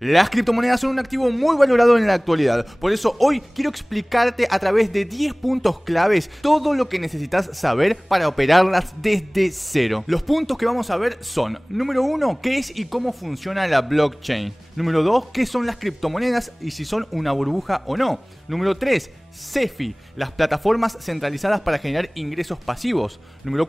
Las criptomonedas son un activo muy valorado en la actualidad, por eso hoy quiero explicarte a través de 10 puntos claves todo lo que necesitas saber para operarlas desde cero. Los puntos que vamos a ver son, número 1, qué es y cómo funciona la blockchain. Número 2, qué son las criptomonedas y si son una burbuja o no. Número 3, CEFI, las plataformas centralizadas para generar ingresos pasivos. Número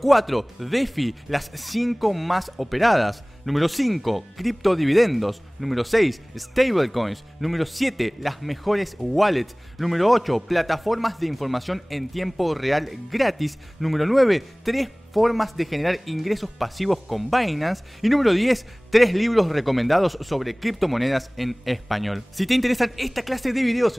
4, DeFi, las 5 más operadas. Número 5, criptodividendos. Número 6, stablecoins. Número 7, las mejores wallets. Número 8, plataformas de información en tiempo real gratis. Número 9, 3 formas de generar ingresos pasivos con Binance. Y número 10, tres libros recomendados sobre criptomonedas en español. Si te interesan esta clase de videos,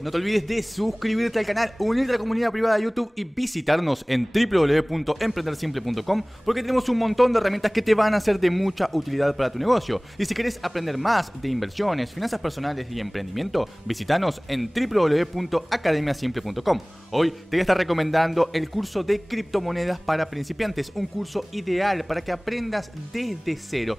no te olvides de suscribirte al canal, unirte a la comunidad privada de YouTube y visitarnos en www.emprendersimple.com porque tenemos un montón de herramientas que te van a ser de mucha utilidad para tu negocio. Y si quieres aprender más de inversiones, finanzas personales y emprendimiento, visitanos en www.academiasimple.com. Hoy te voy a estar recomendando el curso de criptomonedas para principiantes, un curso ideal para que aprendas desde cero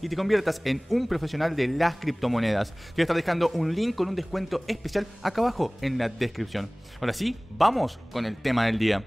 y te conviertas en un profesional de las criptomonedas. Te voy a estar dejando un link con un descuento especial acá abajo en la descripción. Ahora sí, vamos con el tema del día.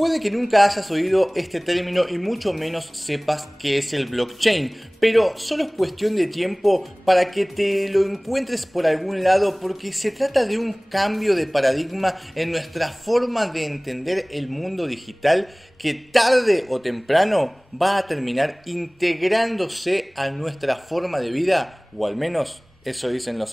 Puede que nunca hayas oído este término y mucho menos sepas qué es el blockchain, pero solo es cuestión de tiempo para que te lo encuentres por algún lado porque se trata de un cambio de paradigma en nuestra forma de entender el mundo digital que tarde o temprano va a terminar integrándose a nuestra forma de vida, o al menos eso dicen los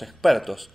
expertos.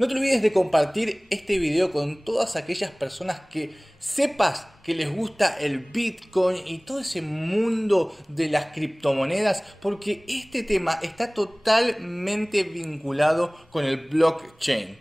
No te olvides de compartir este video con todas aquellas personas que sepas que les gusta el Bitcoin y todo ese mundo de las criptomonedas, porque este tema está totalmente vinculado con el blockchain.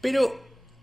Pero,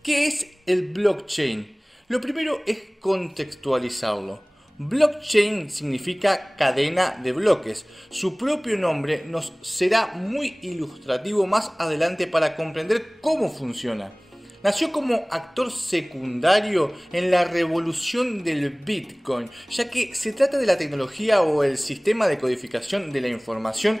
¿qué es el blockchain? Lo primero es contextualizarlo. Blockchain significa cadena de bloques. Su propio nombre nos será muy ilustrativo más adelante para comprender cómo funciona. Nació como actor secundario en la revolución del Bitcoin, ya que se trata de la tecnología o el sistema de codificación de la información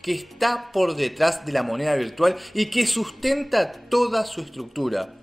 que está por detrás de la moneda virtual y que sustenta toda su estructura.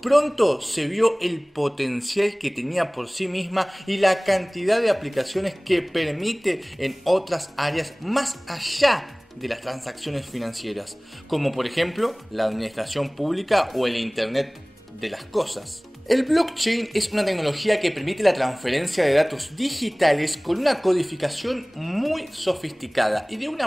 Pronto se vio el potencial que tenía por sí misma y la cantidad de aplicaciones que permite en otras áreas más allá de las transacciones financieras, como por ejemplo la administración pública o el Internet de las Cosas. El blockchain es una tecnología que permite la transferencia de datos digitales con una codificación muy sofisticada y de una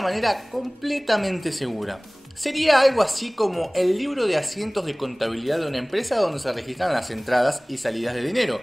manera completamente segura. Sería algo así como el libro de asientos de contabilidad de una empresa donde se registran las entradas y salidas de dinero.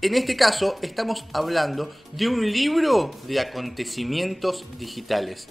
En este caso estamos hablando de un libro de acontecimientos digitales.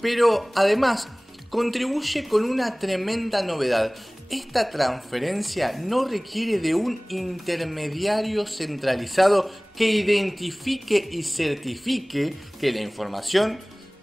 Pero además contribuye con una tremenda novedad. Esta transferencia no requiere de un intermediario centralizado que identifique y certifique que la información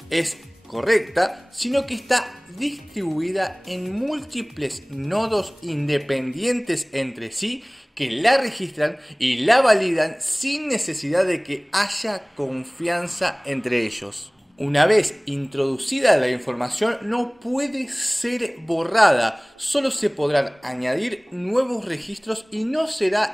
es correcta, sino que está distribuida en múltiples nodos independientes entre sí que la registran y la validan sin necesidad de que haya confianza entre ellos. Una vez introducida la información no puede ser borrada, solo se podrán añadir nuevos registros y no será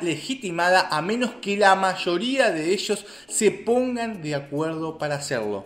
legitimada a menos que la mayoría de ellos se pongan de acuerdo para hacerlo.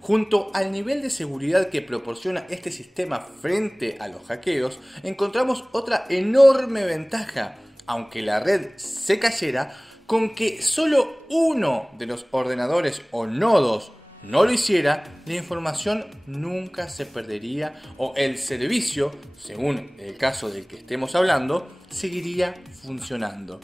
Junto al nivel de seguridad que proporciona este sistema frente a los hackeos, encontramos otra enorme ventaja, aunque la red se cayera, con que solo uno de los ordenadores o nodos no lo hiciera, la información nunca se perdería o el servicio, según el caso del que estemos hablando, seguiría funcionando.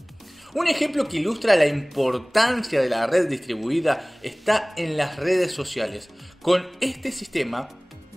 Un ejemplo que ilustra la importancia de la red distribuida está en las redes sociales. Con este sistema,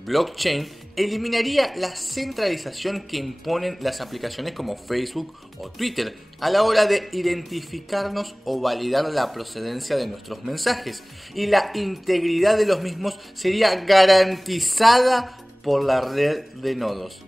blockchain eliminaría la centralización que imponen las aplicaciones como Facebook o Twitter a la hora de identificarnos o validar la procedencia de nuestros mensajes y la integridad de los mismos sería garantizada por la red de nodos.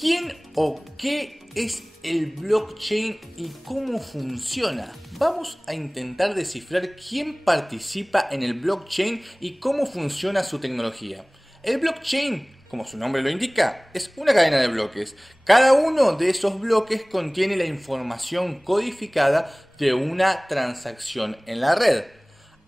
¿Quién o qué es el blockchain y cómo funciona? Vamos a intentar descifrar quién participa en el blockchain y cómo funciona su tecnología. El blockchain, como su nombre lo indica, es una cadena de bloques. Cada uno de esos bloques contiene la información codificada de una transacción en la red.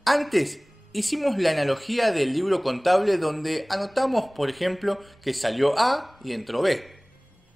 Antes hicimos la analogía del libro contable donde anotamos, por ejemplo, que salió A y entró B.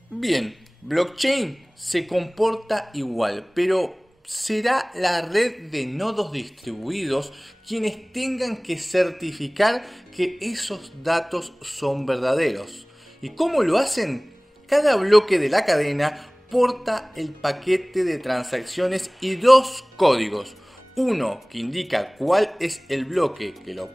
Bien, blockchain se comporta igual, pero será la red de nodos distribuidos quienes tengan que certificar que esos datos son verdaderos. ¿Y cómo lo hacen? Cada bloque de la cadena porta el paquete de transacciones y dos códigos. Uno que indica cuál es el bloque que lo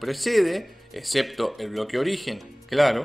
precede, excepto el bloque origen, claro.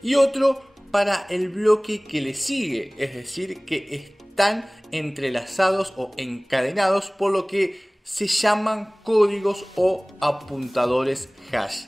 Y otro para el bloque que le sigue, es decir, que están entrelazados o encadenados por lo que se llaman códigos o apuntadores hash.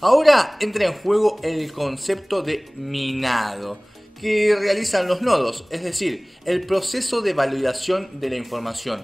Ahora entra en juego el concepto de minado que realizan los nodos, es decir, el proceso de validación de la información.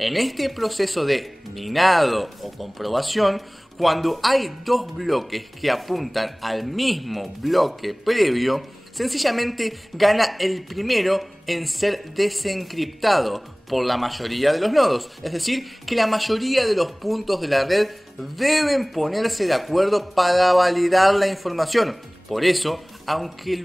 En este proceso de minado o comprobación, cuando hay dos bloques que apuntan al mismo bloque previo, sencillamente gana el primero en ser desencriptado por la mayoría de los nodos. Es decir, que la mayoría de los puntos de la red deben ponerse de acuerdo para validar la información. Por eso, aunque el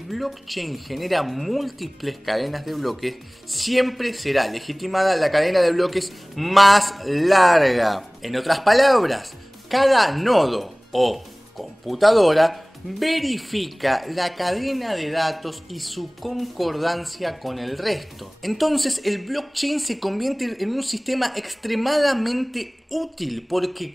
blockchain genera múltiples cadenas de bloques, siempre será legitimada la cadena de bloques más larga. En otras palabras, cada nodo o computadora verifica la cadena de datos y su concordancia con el resto. Entonces el blockchain se convierte en un sistema extremadamente útil porque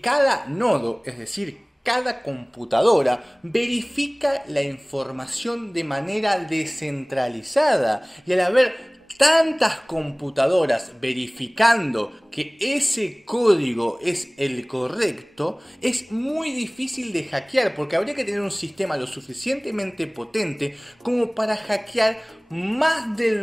cada nodo, es decir, cada computadora verifica la información de manera descentralizada y al haber tantas computadoras verificando que ese código es el correcto, es muy difícil de hackear porque habría que tener un sistema lo suficientemente potente como para hackear más del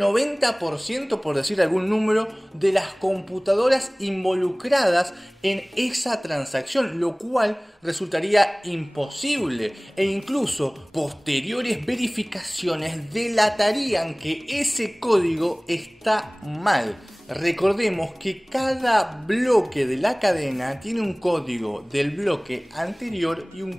90%, por decir algún número, de las computadoras involucradas en esa transacción, lo cual resultaría imposible e incluso posteriores verificaciones delatarían que ese código está mal. Recordemos que cada bloque de la cadena tiene un código del bloque anterior y un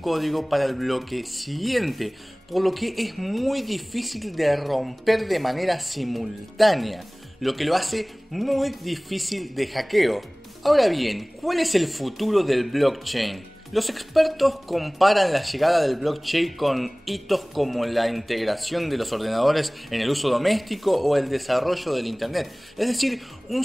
código para el bloque siguiente, por lo que es muy difícil de romper de manera simultánea, lo que lo hace muy difícil de hackeo. Ahora bien, ¿cuál es el futuro del blockchain? Los expertos comparan la llegada del blockchain con hitos como la integración de los ordenadores en el uso doméstico o el desarrollo del Internet, es decir, un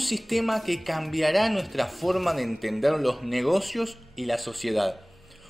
sistema que cambiará nuestra forma de entender los negocios y la sociedad.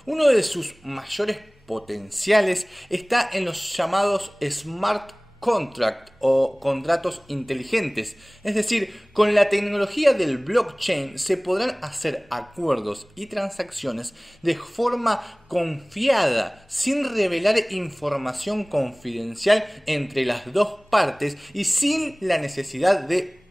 Uno de sus mayores potenciales está en los llamados smart contract o contratos inteligentes. Es decir, con la tecnología del blockchain se podrán hacer acuerdos y transacciones de forma confiada, sin revelar información confidencial entre las dos partes y sin la necesidad de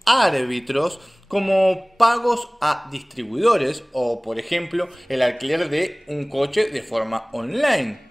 árbitros como pagos a distribuidores o por ejemplo el alquiler de un coche de forma online.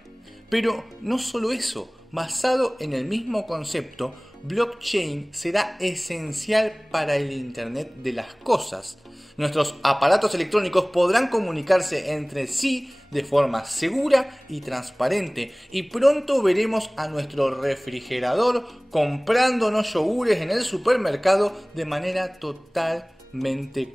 Pero no solo eso, basado en el mismo concepto, blockchain será esencial para el Internet de las Cosas. Nuestros aparatos electrónicos podrán comunicarse entre sí de forma segura y transparente y pronto veremos a nuestro refrigerador comprándonos yogures en el supermercado de manera total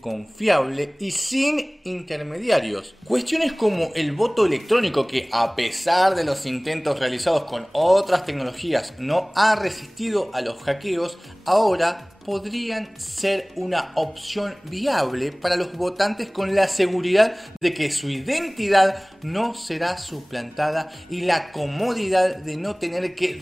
confiable y sin intermediarios. Cuestiones como el voto electrónico que a pesar de los intentos realizados con otras tecnologías no ha resistido a los hackeos, ahora podrían ser una opción viable para los votantes con la seguridad de que su identidad no será suplantada y la comodidad de no tener que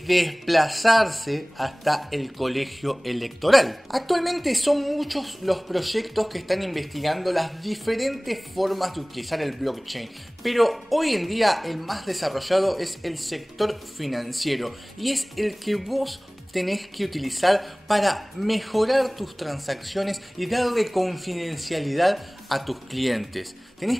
desplazarse hasta el colegio electoral. Actualmente son muchos los proyectos que están investigando las diferentes formas de utilizar el blockchain, pero hoy en día el más desarrollado es el sector financiero y es el que vos tenés que utilizar para mejorar tus transacciones y darle confidencialidad a tus clientes. Tenés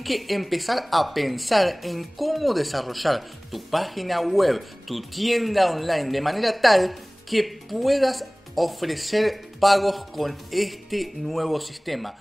que empezar a pensar en cómo desarrollar tu página web, tu tienda online de manera tal que puedas ofrecer pagos con este nuevo sistema.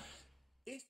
Este.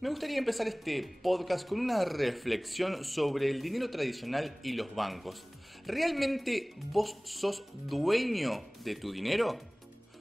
Me gustaría empezar este podcast con una reflexión sobre el dinero tradicional y los bancos. ¿Realmente vos sos dueño de tu dinero?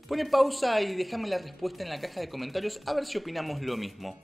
Pone pausa y déjame la respuesta en la caja de comentarios a ver si opinamos lo mismo.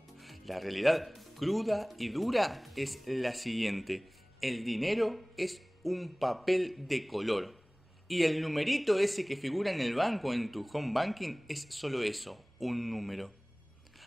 La realidad cruda y dura es la siguiente. El dinero es un papel de color. Y el numerito ese que figura en el banco en tu home banking es solo eso, un número.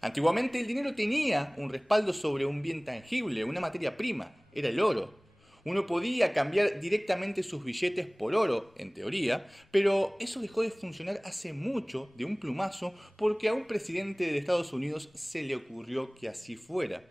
Antiguamente el dinero tenía un respaldo sobre un bien tangible, una materia prima, era el oro uno podía cambiar directamente sus billetes por oro, en teoría, pero eso dejó de funcionar hace mucho, de un plumazo, porque a un presidente de Estados Unidos se le ocurrió que así fuera.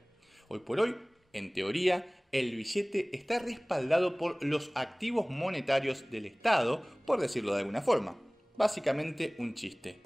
Hoy por hoy, en teoría, el billete está respaldado por los activos monetarios del Estado, por decirlo de alguna forma. Básicamente un chiste.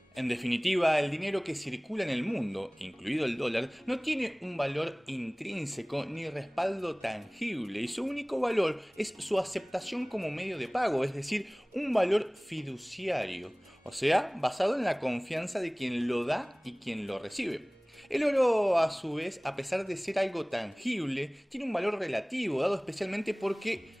En definitiva, el dinero que circula en el mundo, incluido el dólar, no tiene un valor intrínseco ni respaldo tangible y su único valor es su aceptación como medio de pago, es decir, un valor fiduciario, o sea, basado en la confianza de quien lo da y quien lo recibe. El oro, a su vez, a pesar de ser algo tangible, tiene un valor relativo, dado especialmente porque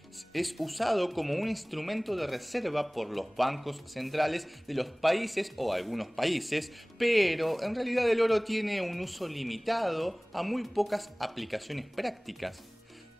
es usado como un instrumento de reserva por los bancos centrales de los países o algunos países, pero en realidad el oro tiene un uso limitado a muy pocas aplicaciones prácticas.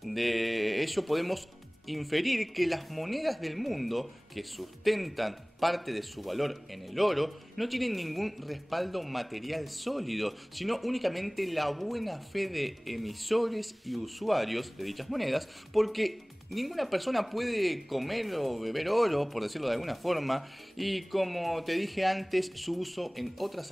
De ello podemos inferir que las monedas del mundo que sustentan parte de su valor en el oro no tienen ningún respaldo material sólido, sino únicamente la buena fe de emisores y usuarios de dichas monedas, porque ninguna persona puede comer o beber oro, por decirlo de alguna forma, y como te dije antes, su uso en otras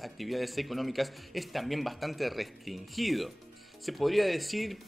actividades económicas es también bastante restringido. Se podría decir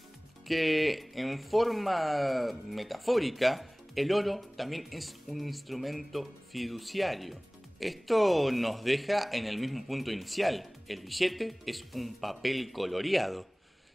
que en forma metafórica, el oro también es un instrumento fiduciario. Esto nos deja en el mismo punto inicial. El billete es un papel coloreado.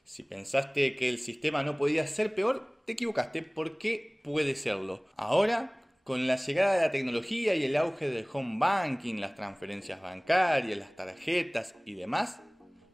Si pensaste que el sistema no podía ser peor, te equivocaste porque puede serlo. Ahora, con la llegada de la tecnología y el auge del home banking, las transferencias bancarias, las tarjetas y demás,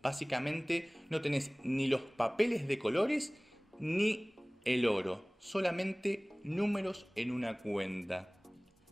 básicamente no tenés ni los papeles de colores ni el oro, solamente números en una cuenta.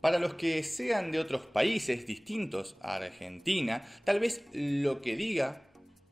Para los que sean de otros países distintos a Argentina, tal vez lo que diga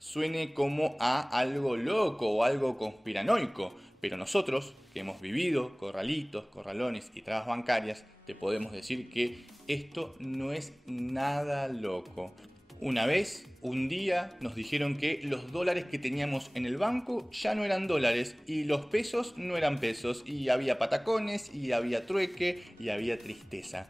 suene como a algo loco o algo conspiranoico, pero nosotros, que hemos vivido corralitos, corralones y trabas bancarias, te podemos decir que esto no es nada loco. Una vez, un día, nos dijeron que los dólares que teníamos en el banco ya no eran dólares y los pesos no eran pesos y había patacones y había trueque y había tristeza.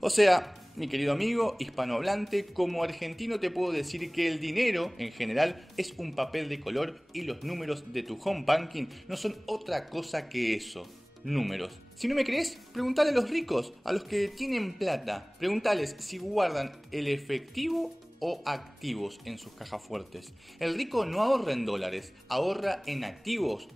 O sea, mi querido amigo hispanohablante, como argentino te puedo decir que el dinero en general es un papel de color y los números de tu home banking no son otra cosa que eso. Números. Si no me crees, pregúntale a los ricos, a los que tienen plata. Pregúntales si guardan el efectivo o activos en sus cajas fuertes. El rico no ahorra en dólares, ahorra en activos,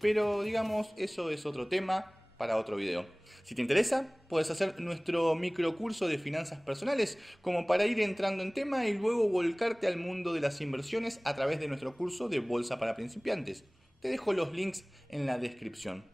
pero digamos, eso es otro tema para otro video. Si te interesa, puedes hacer nuestro microcurso de finanzas personales como para ir entrando en tema y luego volcarte al mundo de las inversiones a través de nuestro curso de Bolsa para principiantes. Te dejo los links en la descripción.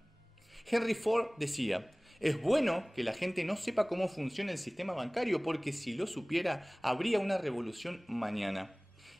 Henry Ford decía, es bueno que la gente no sepa cómo funciona el sistema bancario porque si lo supiera habría una revolución mañana.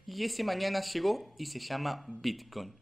Y ese mañana llegó y se llama Bitcoin.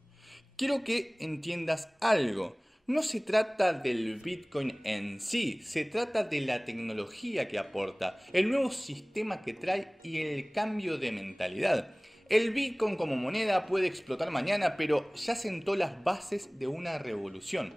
Quiero que entiendas algo. No se trata del Bitcoin en sí, se trata de la tecnología que aporta, el nuevo sistema que trae y el cambio de mentalidad. El Bitcoin como moneda puede explotar mañana, pero ya sentó las bases de una revolución.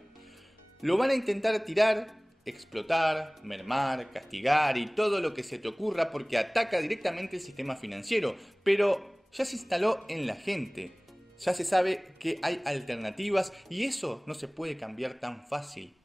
Lo van a intentar tirar, explotar, mermar, castigar y todo lo que se te ocurra porque ataca directamente el sistema financiero, pero ya se instaló en la gente ya se sabe que hay alternativas y eso no se puede cambiar tan fácil.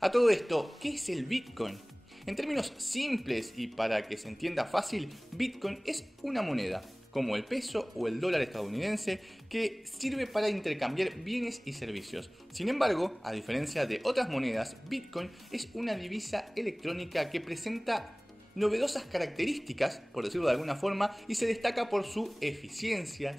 A todo esto, ¿qué es el Bitcoin? En términos simples y para que se entienda fácil, Bitcoin es una moneda, como el peso o el dólar estadounidense, que sirve para intercambiar bienes y servicios. Sin embargo, a diferencia de otras monedas, Bitcoin es una divisa electrónica que presenta novedosas características, por decirlo de alguna forma, y se destaca por su eficiencia,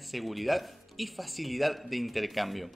seguridad y facilidad de intercambio.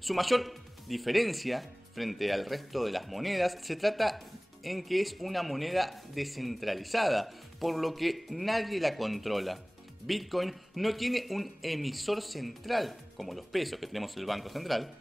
Su mayor diferencia frente al resto de las monedas se trata en que es una moneda descentralizada, por lo que nadie la controla. Bitcoin no tiene un emisor central, como los pesos que tenemos en el Banco Central,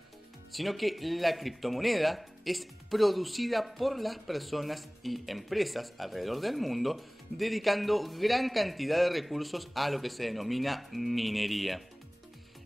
sino que la criptomoneda es producida por las personas y empresas alrededor del mundo, dedicando gran cantidad de recursos a lo que se denomina minería.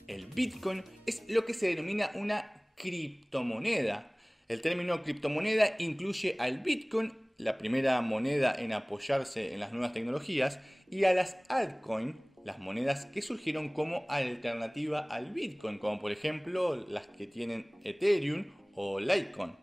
El Bitcoin es lo que se denomina una criptomoneda. El término criptomoneda incluye al Bitcoin, la primera moneda en apoyarse en las nuevas tecnologías, y a las altcoins, las monedas que surgieron como alternativa al Bitcoin, como por ejemplo las que tienen Ethereum o Litecoin.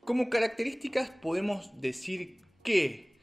Como características podemos decir que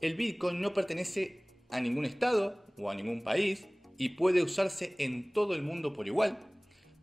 el Bitcoin no pertenece a ningún estado o a ningún país, y puede usarse en todo el mundo por igual.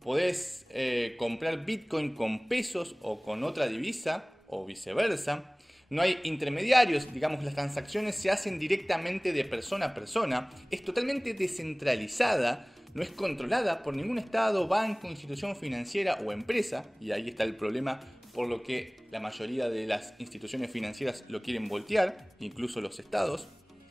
Podés eh, comprar Bitcoin con pesos o con otra divisa o viceversa. No hay intermediarios, digamos, las transacciones se hacen directamente de persona a persona. Es totalmente descentralizada, no es controlada por ningún estado, banco, institución financiera o empresa. Y ahí está el problema por lo que la mayoría de las instituciones financieras lo quieren voltear, incluso los estados.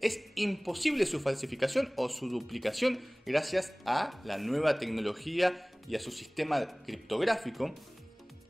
Es imposible su falsificación o su duplicación gracias a la nueva tecnología y a su sistema criptográfico.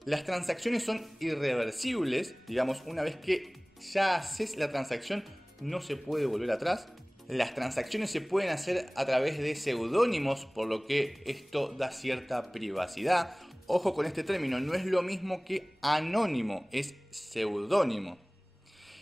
Las transacciones son irreversibles, digamos, una vez que ya haces la transacción no se puede volver atrás. Las transacciones se pueden hacer a través de seudónimos, por lo que esto da cierta privacidad. Ojo con este término, no es lo mismo que anónimo, es seudónimo.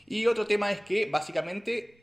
Y otro tema es que básicamente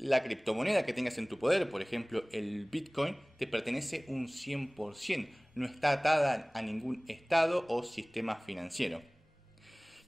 la criptomoneda que tengas en tu poder, por ejemplo el Bitcoin, te pertenece un 100%, no está atada a ningún estado o sistema financiero.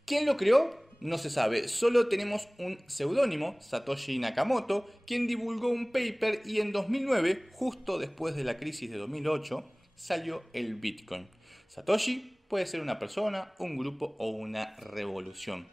¿Quién lo creó? No se sabe, solo tenemos un seudónimo, Satoshi Nakamoto, quien divulgó un paper y en 2009, justo después de la crisis de 2008, salió el Bitcoin. Satoshi puede ser una persona, un grupo o una revolución.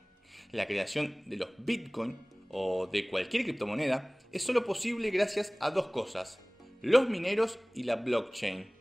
La creación de los Bitcoin o de cualquier criptomoneda es solo posible gracias a dos cosas, los mineros y la blockchain.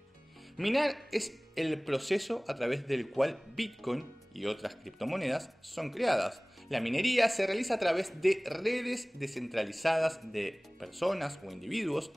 Minar es el proceso a través del cual Bitcoin y otras criptomonedas son creadas. La minería se realiza a través de redes descentralizadas de personas o individuos,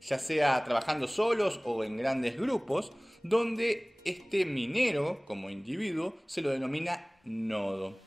ya sea trabajando solos o en grandes grupos, donde este minero como individuo se lo denomina nodo.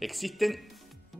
Existen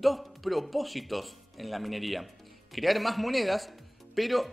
dos propósitos en la minería. Crear más monedas, pero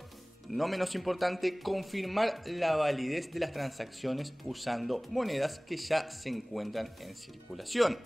no menos importante, confirmar la validez de las transacciones usando monedas que ya se encuentran en circulación.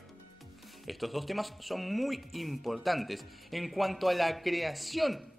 Estos dos temas son muy importantes. En cuanto a la creación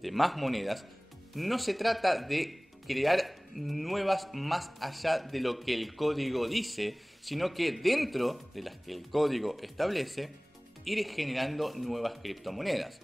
de más monedas, no se trata de crear nuevas más allá de lo que el código dice, sino que dentro de las que el código establece, ir generando nuevas criptomonedas.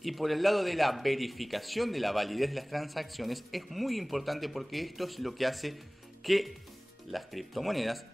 Y por el lado de la verificación de la validez de las transacciones es muy importante porque esto es lo que hace que las criptomonedas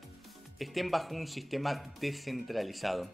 estén bajo un sistema descentralizado.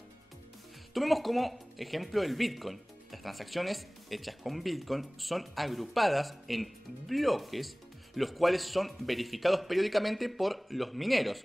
Tomemos como ejemplo el Bitcoin. Las transacciones hechas con Bitcoin son agrupadas en bloques, los cuales son verificados periódicamente por los mineros,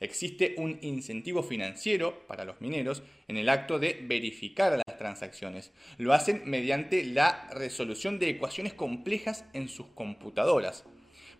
Existe un incentivo financiero para los mineros en el acto de verificar las transacciones. Lo hacen mediante la resolución de ecuaciones complejas en sus computadoras.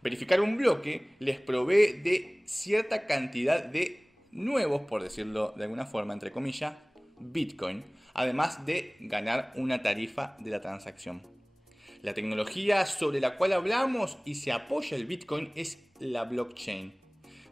Verificar un bloque les provee de cierta cantidad de nuevos, por decirlo de alguna forma, entre comillas, Bitcoin, además de ganar una tarifa de la transacción. La tecnología sobre la cual hablamos y se apoya el Bitcoin es la blockchain.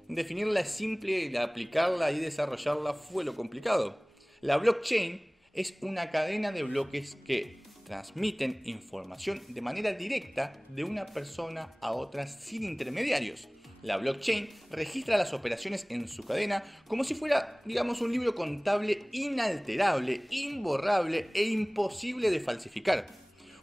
Definirla es simple y aplicarla y desarrollarla fue lo complicado. La blockchain es una cadena de bloques que transmiten información de manera directa de una persona a otra sin intermediarios. La blockchain registra las operaciones en su cadena como si fuera, digamos, un libro contable inalterable, imborrable e imposible de falsificar.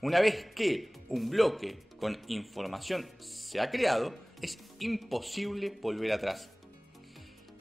Una vez que un bloque con información se ha creado, es imposible volver atrás.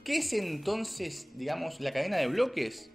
¿Qué es entonces, digamos, la cadena de bloques?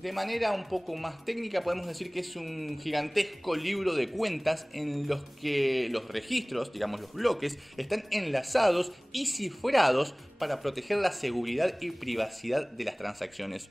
De manera un poco más técnica podemos decir que es un gigantesco libro de cuentas en los que los registros, digamos los bloques, están enlazados y cifrados para proteger la seguridad y privacidad de las transacciones.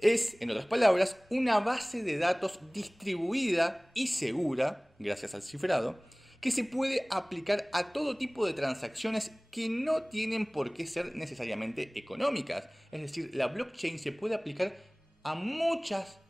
Es, en otras palabras, una base de datos distribuida y segura, gracias al cifrado, que se puede aplicar a todo tipo de transacciones que no tienen por qué ser necesariamente económicas. Es decir, la blockchain se puede aplicar a muchos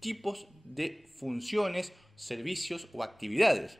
tipos de funciones, servicios o actividades.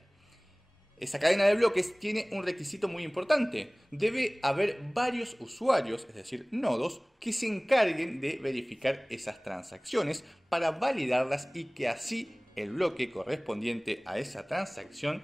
Esa cadena de bloques tiene un requisito muy importante. Debe haber varios usuarios, es decir, nodos, que se encarguen de verificar esas transacciones para validarlas y que así el bloque correspondiente a esa transacción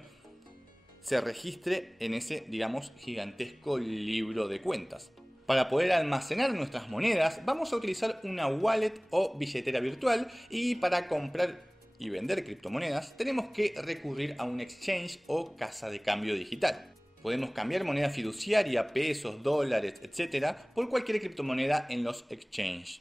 se registre en ese, digamos, gigantesco libro de cuentas. Para poder almacenar nuestras monedas vamos a utilizar una wallet o billetera virtual y para comprar y vender criptomonedas tenemos que recurrir a un exchange o casa de cambio digital. Podemos cambiar moneda fiduciaria, pesos, dólares, etc. por cualquier criptomoneda en los exchanges.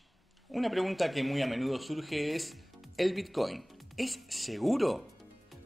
Una pregunta que muy a menudo surge es, ¿el Bitcoin es seguro?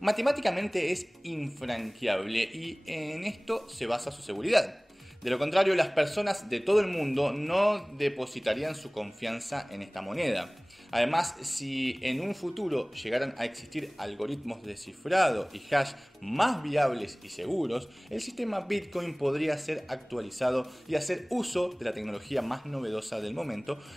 Matemáticamente es infranqueable y en esto se basa su seguridad. De lo contrario, las personas de todo el mundo no depositarían su confianza en esta moneda. Además, si en un futuro llegaran a existir algoritmos de cifrado y hash más viables y seguros, el sistema Bitcoin podría ser actualizado y hacer uso de la tecnología más novedosa del momento,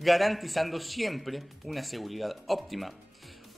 garantizando siempre una seguridad óptima.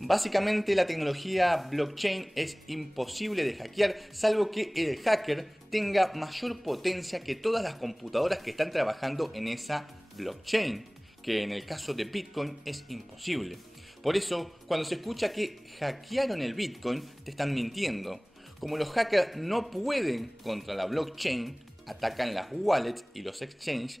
Básicamente la tecnología blockchain es imposible de hackear salvo que el hacker tenga mayor potencia que todas las computadoras que están trabajando en esa blockchain, que en el caso de Bitcoin es imposible. Por eso, cuando se escucha que hackearon el Bitcoin, te están mintiendo. Como los hackers no pueden contra la blockchain, atacan las wallets y los exchanges,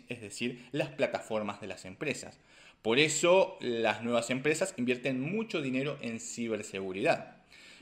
es decir, las plataformas de las empresas. Por eso las nuevas empresas invierten mucho dinero en ciberseguridad.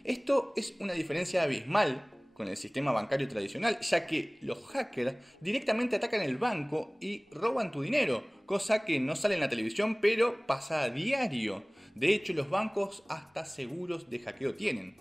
Esto es una diferencia abismal con el sistema bancario tradicional, ya que los hackers directamente atacan el banco y roban tu dinero, cosa que no sale en la televisión pero pasa a diario. De hecho, los bancos hasta seguros de hackeo tienen.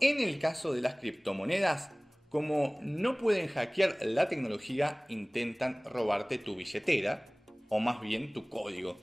En el caso de las criptomonedas, como no pueden hackear la tecnología, intentan robarte tu billetera, o más bien tu código.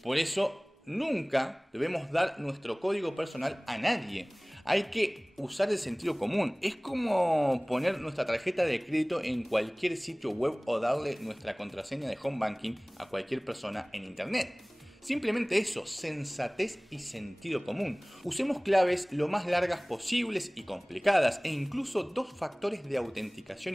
Por eso nunca debemos dar nuestro código personal a nadie. Hay que usar el sentido común. Es como poner nuestra tarjeta de crédito en cualquier sitio web o darle nuestra contraseña de home banking a cualquier persona en internet. Simplemente eso, sensatez y sentido común. Usemos claves lo más largas posibles y complicadas e incluso dos factores de autenticación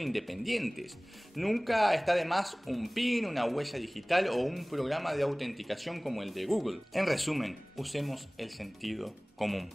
independientes. Nunca está de más un PIN, una huella digital o un programa de autenticación como el de Google. En resumen, usemos el sentido común.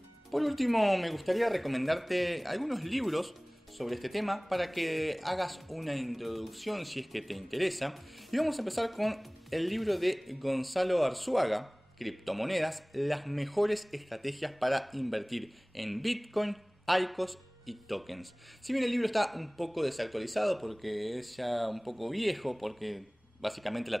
Por último, me gustaría recomendarte algunos libros sobre este tema para que hagas una introducción si es que te interesa. Y vamos a empezar con el libro de Gonzalo Arzuaga, Criptomonedas, las mejores estrategias para invertir en Bitcoin, ICOs y tokens. Si bien el libro está un poco desactualizado porque es ya un poco viejo, porque básicamente la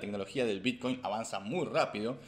tecnología del Bitcoin avanza muy rápido,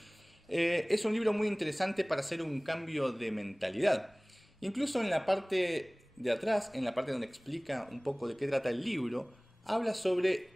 eh, es un libro muy interesante para hacer un cambio de mentalidad. Incluso en la parte de atrás, en la parte donde explica un poco de qué trata el libro, habla sobre,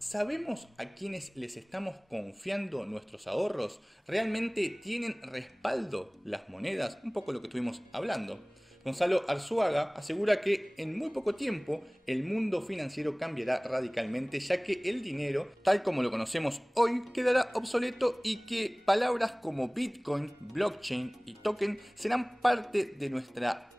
¿sabemos a quienes les estamos confiando nuestros ahorros? ¿Realmente tienen respaldo las monedas? Un poco lo que estuvimos hablando. Gonzalo Arzuaga asegura que en muy poco tiempo el mundo financiero cambiará radicalmente ya que el dinero, tal como lo conocemos hoy, quedará obsoleto y que palabras como Bitcoin, blockchain y token serán parte de nuestra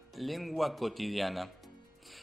lengua cotidiana.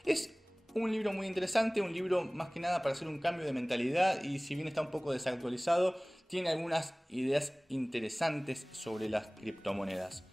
Es un libro muy interesante, un libro más que nada para hacer un cambio de mentalidad y si bien está un poco desactualizado, tiene algunas ideas interesantes sobre las criptomonedas.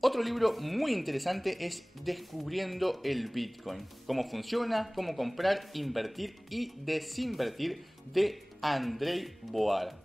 Otro libro muy interesante es Descubriendo el Bitcoin, cómo funciona, cómo comprar, invertir y desinvertir de Andrei Boar.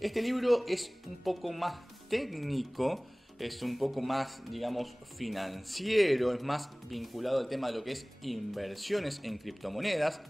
Este libro es un poco más técnico, es un poco más, digamos, financiero, es más vinculado al tema de lo que es inversiones en criptomonedas.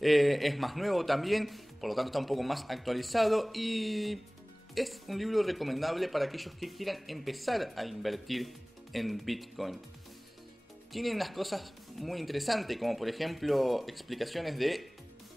Eh, es más nuevo también, por lo tanto está un poco más actualizado y es un libro recomendable para aquellos que quieran empezar a invertir en Bitcoin. Tienen unas cosas muy interesantes, como por ejemplo explicaciones de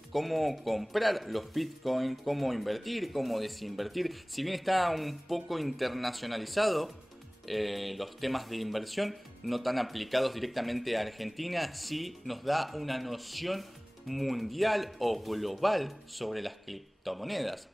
cómo comprar los Bitcoin, cómo invertir, cómo desinvertir. Si bien está un poco internacionalizado eh, los temas de inversión, no tan aplicados directamente a Argentina, sí nos da una noción mundial o global sobre las criptomonedas.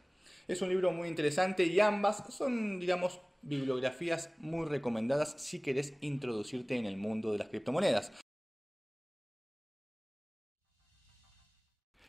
Es un libro muy interesante y ambas son, digamos, bibliografías muy recomendadas si querés introducirte en el mundo de las criptomonedas.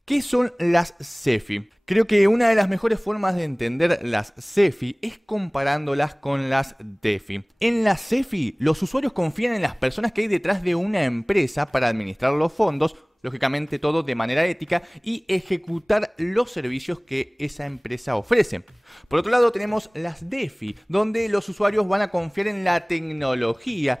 ¿Qué son las CEFI? Creo que una de las mejores formas de entender las CEFI es comparándolas con las DEFI. En las CEFI, los usuarios confían en las personas que hay detrás de una empresa para administrar los fondos lógicamente todo de manera ética, y ejecutar los servicios que esa empresa ofrece. Por otro lado tenemos las DeFi, donde los usuarios van a confiar en la tecnología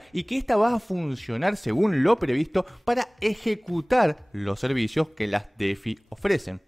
y que ésta va a funcionar según lo previsto para ejecutar los servicios que las DeFi ofrecen.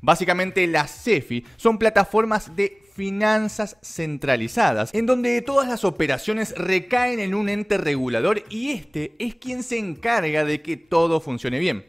Básicamente las CEFI son plataformas de finanzas centralizadas, en donde todas las operaciones recaen en un ente regulador y este es quien se encarga de que todo funcione bien.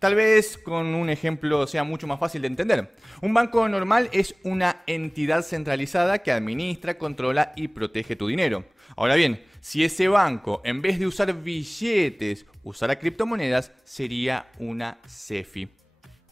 Tal vez con un ejemplo sea mucho más fácil de entender. Un banco normal es una entidad centralizada que administra, controla y protege tu dinero. Ahora bien, si ese banco en vez de usar billetes usara criptomonedas, sería una CEFI.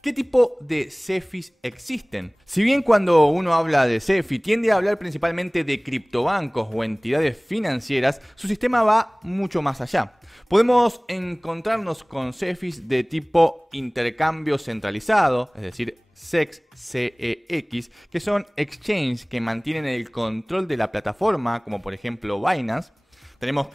¿Qué tipo de CEFIs existen? Si bien cuando uno habla de CEFI tiende a hablar principalmente de criptobancos o entidades financieras, su sistema va mucho más allá. Podemos encontrarnos con CEFIs de tipo intercambio centralizado, es decir, SEX, CEX, que son exchanges que mantienen el control de la plataforma, como por ejemplo Binance. Tenemos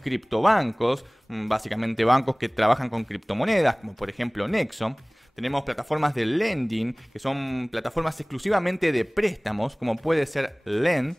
criptobancos, mm, básicamente bancos que trabajan con criptomonedas, como por ejemplo Nexo. Tenemos plataformas de lending, que son plataformas exclusivamente de préstamos, como puede ser Lend.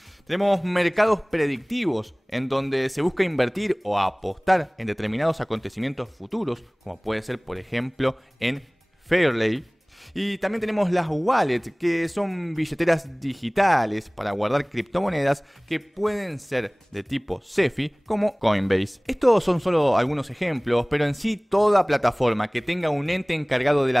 Tenemos mercados predictivos, en donde se busca invertir o apostar en determinados acontecimientos futuros, como puede ser, por ejemplo, en Fairlay. Y también tenemos las wallets, que son billeteras digitales para guardar criptomonedas que pueden ser de tipo CeFi como Coinbase. Estos son solo algunos ejemplos, pero en sí toda plataforma que tenga un ente encargado de la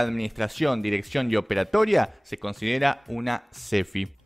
administración, dirección y operatoria se considera una CeFi.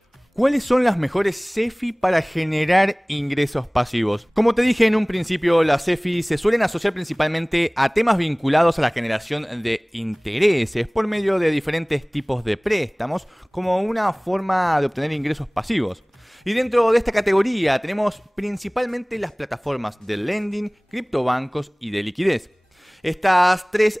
¿Cuáles son las mejores CEFI para generar ingresos pasivos? Como te dije en un principio, las CEFI se suelen asociar principalmente a temas vinculados a la generación de intereses por medio de diferentes tipos de préstamos como una forma de obtener ingresos pasivos. Y dentro de esta categoría tenemos principalmente las plataformas de lending, criptobancos y de liquidez. Estas tres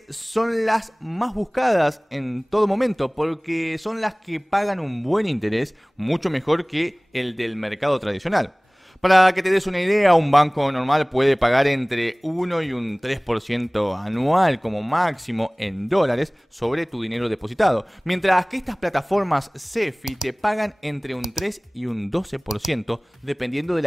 son las más buscadas en todo momento porque son las que pagan un buen interés, mucho mejor que el del mercado tradicional. Para que te des una idea, un banco normal puede pagar entre 1 y un 3% anual como máximo en dólares sobre tu dinero depositado, mientras que estas plataformas CEFI te pagan entre un 3 y un 12% dependiendo del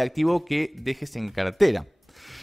activo que dejes en cartera.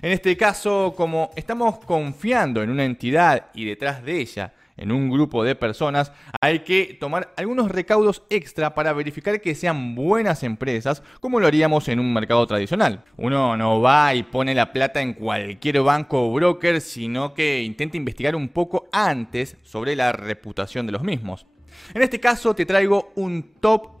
En este caso, como estamos confiando en una entidad y detrás de ella en un grupo de personas, hay que tomar algunos recaudos extra para verificar que sean buenas empresas, como lo haríamos en un mercado tradicional. Uno no va y pone la plata en cualquier banco o broker, sino que intenta investigar un poco antes sobre la reputación de los mismos. En este caso te traigo un top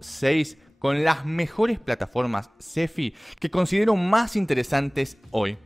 6 con las mejores plataformas CEFI que considero más interesantes hoy.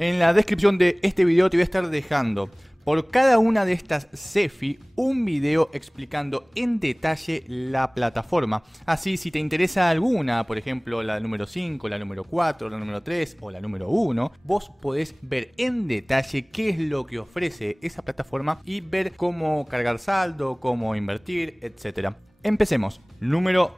En la descripción de este video te voy a estar dejando por cada una de estas CEFI un video explicando en detalle la plataforma. Así si te interesa alguna, por ejemplo la número 5, la número 4, la número 3 o la número 1, vos podés ver en detalle qué es lo que ofrece esa plataforma y ver cómo cargar saldo, cómo invertir, etc. Empecemos. Número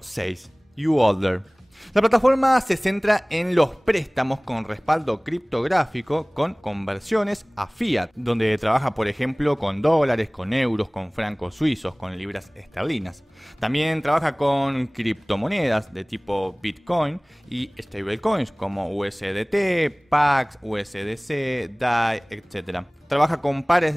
6. YouOrder. La plataforma se centra en los préstamos con respaldo criptográfico con conversiones a fiat, donde trabaja por ejemplo con dólares, con euros, con francos suizos, con libras esterlinas. También trabaja con criptomonedas de tipo Bitcoin y stablecoins como USDT, PAX, USDC, DAI, etc. Trabaja con pares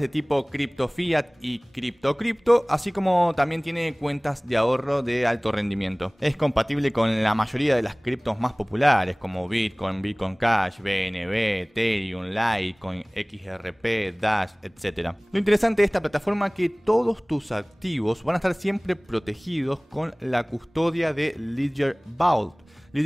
de tipo cripto fiat y cripto cripto, así como también tiene cuentas de ahorro de alto rendimiento. Es compatible con la mayoría de las criptos más populares como Bitcoin, Bitcoin Cash, BNB, Ethereum, Litecoin, XRP, Dash, etc. Lo interesante de esta plataforma es que todos tus activos van a estar siempre protegidos con la custodia de Ledger Vault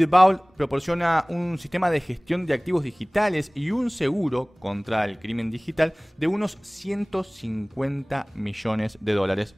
Vault proporciona un sistema de gestión de activos digitales y un seguro contra el crimen digital de unos 150 millones de dólares.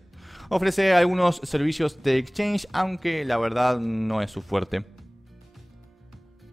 Ofrece algunos servicios de exchange, aunque la verdad no es su fuerte.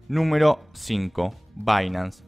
Número 5. Binance.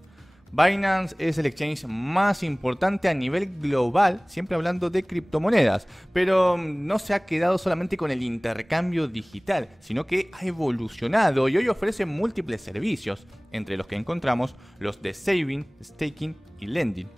Binance es el exchange más importante a nivel global, siempre hablando de criptomonedas, pero no se ha quedado solamente con el intercambio digital, sino que ha evolucionado y hoy ofrece múltiples servicios, entre los que encontramos los de saving, staking y lending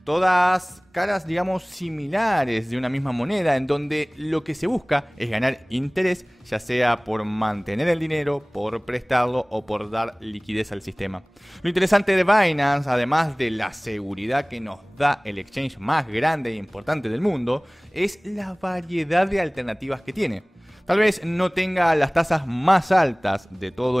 todas caras, digamos, similares de una misma moneda, en donde lo que se busca es ganar interés, ya sea por mantener el dinero, por prestarlo o por dar liquidez al sistema. Lo interesante de Binance, además de la seguridad que nos da el exchange más grande e importante del mundo, es la variedad de alternativas que tiene. Tal vez no tenga las tasas más altas de todo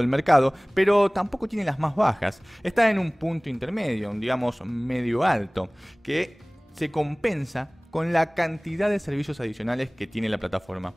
el mercado, pero tampoco tiene las más bajas. Está en un punto intermedio, digamos medio alto, que se compensa con la cantidad de servicios adicionales que tiene la plataforma.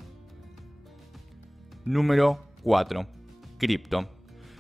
Número 4. Crypto.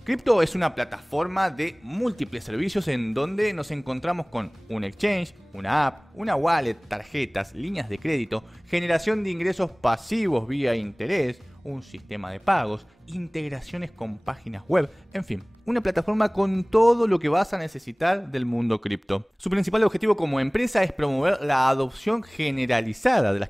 Crypto es una plataforma de múltiples servicios en donde nos encontramos con un exchange, una app, una wallet, tarjetas, líneas de crédito, generación de ingresos pasivos vía interés, un sistema de pagos, integraciones con páginas web, en fin, una plataforma con todo lo que vas a necesitar del mundo cripto. Su principal objetivo como empresa es promover la adopción generalizada de las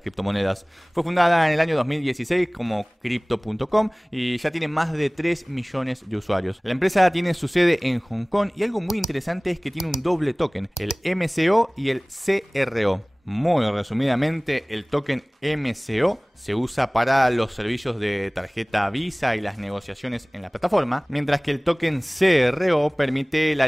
criptomonedas. Fue fundada en el año 2016 como crypto.com y ya tiene más de 3 millones de usuarios. La empresa tiene su sede en Hong Kong y algo muy interesante es que tiene un doble token, el MCO y el CRO. Muy resumidamente, el token MCO se usa para los servicios de tarjeta Visa y las negociaciones en la plataforma, mientras que el token CRO permite la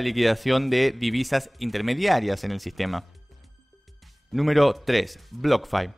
liquidación de divisas intermediarias en el sistema. Número 3. BlockFi.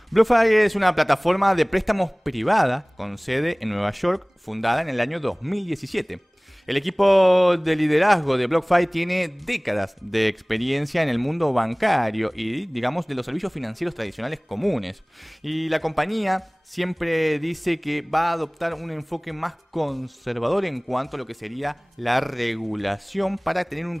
BlockFi es una plataforma de préstamos privada con sede en Nueva York, fundada en el año 2017. El equipo de liderazgo de BlockFi tiene décadas de experiencia en el mundo bancario y, digamos, de los servicios financieros tradicionales comunes. Y la compañía siempre dice que va a adoptar un enfoque más conservador en cuanto a lo que sería la regulación para tener un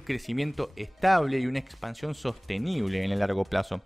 crecimiento estable y una expansión sostenible en el largo plazo.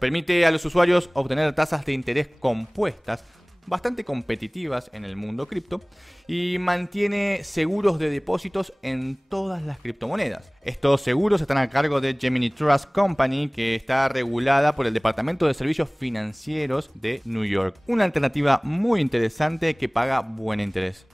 Permite a los usuarios obtener tasas de interés compuestas bastante competitivas en el mundo cripto y mantiene seguros de depósitos en todas las criptomonedas. Estos seguros están a cargo de Gemini Trust Company que está regulada por el Departamento de Servicios Financieros de New York. Una alternativa muy interesante que paga buen interés.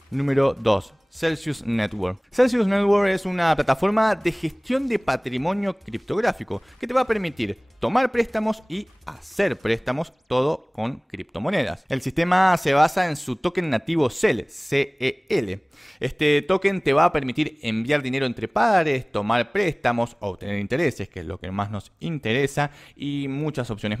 Número 2. Celsius Network. Celsius Network es una plataforma de gestión de patrimonio criptográfico que te va a permitir tomar préstamos y hacer préstamos todo con criptomonedas. El sistema se basa en su token nativo CEL, CEL. Este token te va a permitir enviar dinero entre pares, tomar préstamos, obtener intereses, que es lo que más nos interesa, y muchas opciones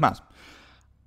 más.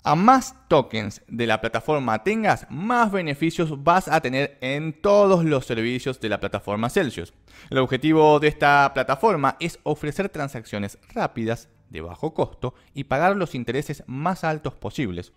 A más tokens de la plataforma tengas, más beneficios vas a tener en todos los servicios de la plataforma Celsius. El objetivo de esta plataforma es ofrecer transacciones rápidas, de bajo costo y pagar los intereses más altos posibles.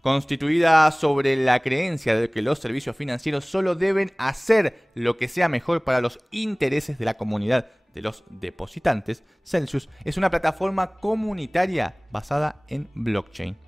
Constituida sobre la creencia de que los servicios financieros solo deben hacer lo que sea mejor para los intereses de la comunidad de los depositantes, Celsius es una plataforma comunitaria basada en blockchain.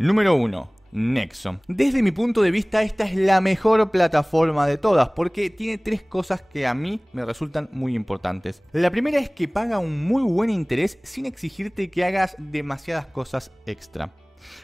Número 1. Nexo. Desde mi punto de vista, esta es la mejor plataforma de todas porque tiene tres cosas que a mí me resultan muy importantes. La primera es que paga un muy buen interés sin exigirte que hagas demasiadas cosas extra.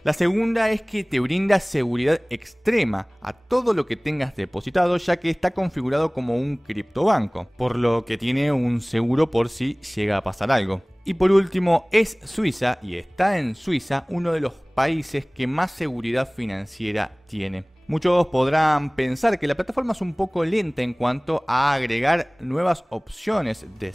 La segunda es que te brinda seguridad extrema a todo lo que tengas depositado ya que está configurado como un criptobanco, por lo que tiene un seguro por si llega a pasar algo. Y por último, es Suiza y está en Suiza uno de los países que más seguridad financiera tiene. Muchos podrán pensar que la plataforma es un poco lenta en cuanto a agregar nuevas opciones de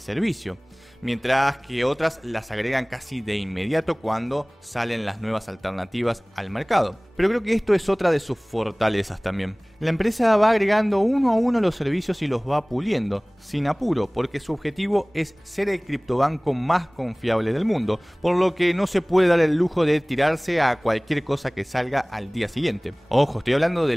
servicio, mientras que otras las agregan casi de inmediato cuando salen las nuevas alternativas al mercado. Pero creo que esto es otra de sus fortalezas también. La empresa va agregando uno a uno los servicios y los va puliendo, sin apuro, porque su objetivo es ser el criptobanco más confiable del mundo, por lo que no se puede dar el lujo de tirarse a cualquier cosa que salga al día siguiente. Ojo, estoy hablando de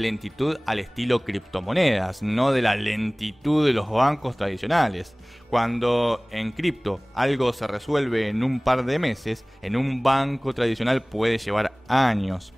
lentitud al estilo criptomonedas, no de la lentitud de los bancos tradicionales. Cuando en cripto algo se resuelve en un par de meses, en un banco tradicional puede llevar años.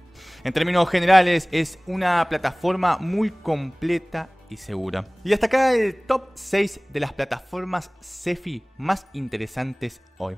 En términos generales, es una plataforma muy completa y segura. Y hasta acá el top 6 de las plataformas CeFi más interesantes hoy.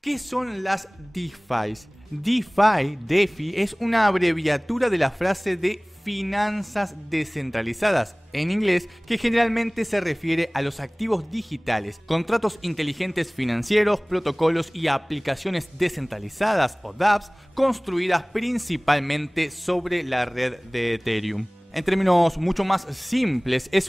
¿Qué son las DeFi? DeFi, DeFi, es una abreviatura de la frase de finanzas descentralizadas, en inglés, que generalmente se refiere a los activos digitales, contratos inteligentes financieros, protocolos y aplicaciones descentralizadas o dApps construidas principalmente sobre la red de Ethereum. En términos mucho más simples, es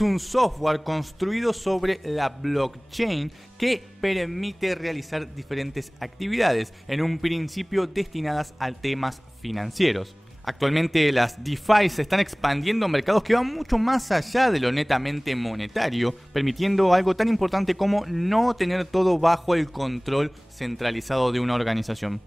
un software construido sobre la blockchain que permite realizar diferentes actividades, en un principio destinadas a temas financieros. Actualmente las DeFi se están expandiendo a mercados que van mucho más allá de lo netamente monetario, permitiendo algo tan importante como no tener todo bajo el control centralizado de una organización.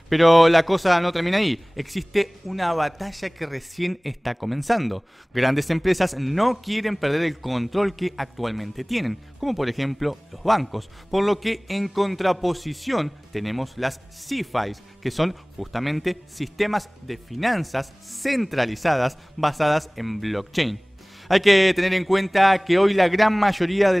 Pero la cosa no termina ahí. Existe una batalla que recién está comenzando. Grandes empresas no quieren perder el control que actualmente tienen, como por ejemplo los bancos. Por lo que en contraposición tenemos las CFIs, que son justamente sistemas de finanzas centralizadas basadas en blockchain. Hay que tener en cuenta que hoy la gran mayoría de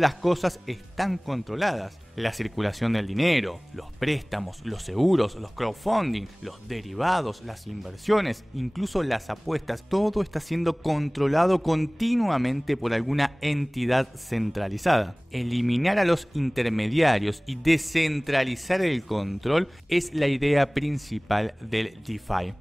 las cosas están controladas la circulación del dinero, los préstamos, los seguros, los crowdfunding, los derivados, las inversiones, incluso las apuestas, todo está siendo controlado continuamente por alguna entidad centralizada. Eliminar a los intermediarios y descentralizar el control es la idea principal del DeFi.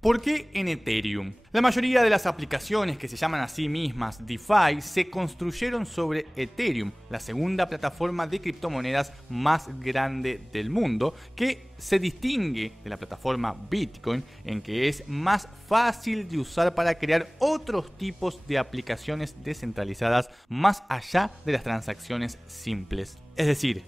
¿Por qué en Ethereum? La mayoría de las aplicaciones que se llaman a sí mismas DeFi se construyeron sobre Ethereum, la segunda plataforma de criptomonedas más grande del mundo, que se distingue de la plataforma Bitcoin en que es más fácil de usar para crear otros tipos de aplicaciones descentralizadas más allá de las transacciones simples. Es decir,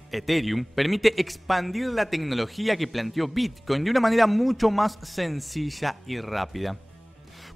Ethereum permite expandir la tecnología que planteó Bitcoin de una manera mucho más sencilla y rápida.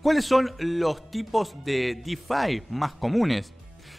¿Cuáles son los tipos de DeFi más comunes?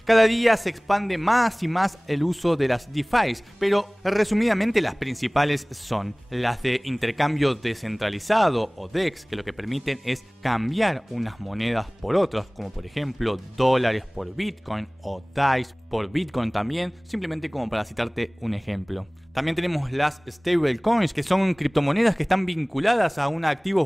Cada día se expande más y más el uso de las DeFi, pero resumidamente las principales son las de intercambio descentralizado o DEX, que lo que permiten es cambiar unas monedas por otras, como por ejemplo dólares por Bitcoin o DICE por Bitcoin también, simplemente como para citarte un ejemplo. También tenemos las stablecoins, que son criptomonedas que están vinculadas a un activo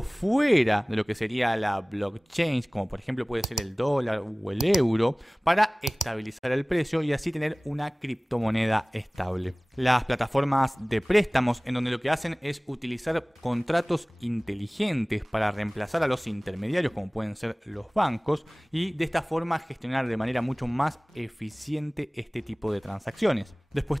fuera de lo que sería la blockchain, como por ejemplo puede ser el dólar o el euro, para estabilizar el precio y así tener una criptomoneda estable las plataformas de préstamos en donde lo que hacen es utilizar contratos inteligentes para reemplazar a los intermediarios como pueden ser los bancos y de esta forma gestionar de manera mucho más eficiente este tipo de transacciones. Después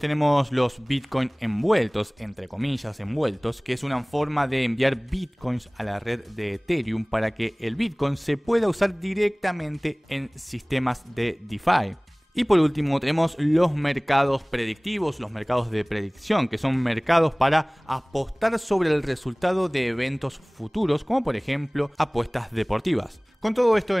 tenemos los bitcoin envueltos, entre comillas envueltos, que es una forma de enviar bitcoins a la red de Ethereum para que el bitcoin se pueda usar directamente en sistemas de DeFi. Y por último tenemos los mercados predictivos, los mercados de predicción, que son mercados para apostar sobre el resultado de eventos futuros, como por ejemplo apuestas deportivas. Con todo esto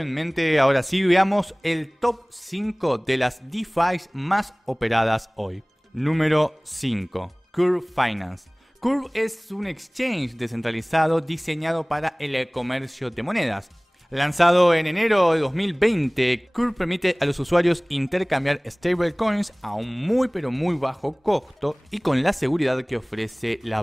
en mente, ahora sí veamos el top 5 de las DeFi más operadas hoy. Número 5. Curve Finance. Curve es un exchange descentralizado diseñado para el comercio de monedas. Lanzado en enero de 2020, Curve permite a los usuarios intercambiar stablecoins a un muy pero muy bajo costo y con la seguridad que ofrece la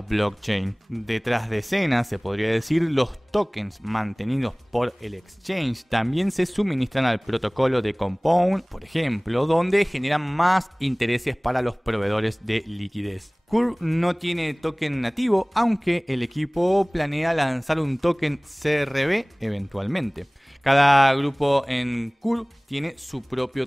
blockchain. Detrás de escena, se podría decir, los tokens mantenidos por el exchange también se suministran al protocolo de Compound, por ejemplo, donde generan más intereses para los proveedores de liquidez. Curve no tiene token nativo, aunque el equipo planea lanzar un token CRB eventualmente. Cada grupo en Curve tiene su propio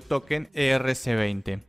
token ERC20.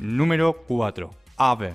Número 4. AVE.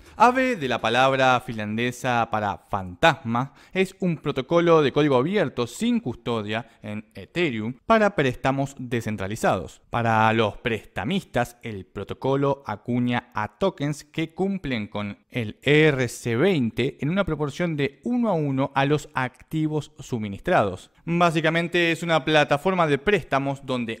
AVE, de la palabra finlandesa para fantasma, es un protocolo de código abierto sin custodia en Ethereum para préstamos descentralizados. Para los prestamistas, el protocolo acuña a tokens que cumplen con el ERC20 en una proporción de 1 a 1 a los activos suministrados. Básicamente es una plataforma de préstamos donde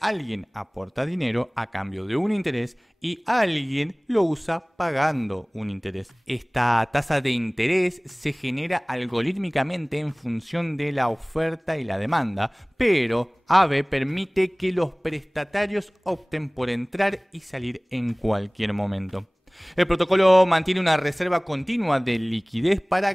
alguien aporta dinero a cambio de un interés y alguien lo usa pagando un interés. Esta tasa de interés se genera algorítmicamente en función de la oferta y la demanda, pero AVE permite que los prestatarios opten por entrar y salir en cualquier momento. El protocolo mantiene una reserva continua de liquidez para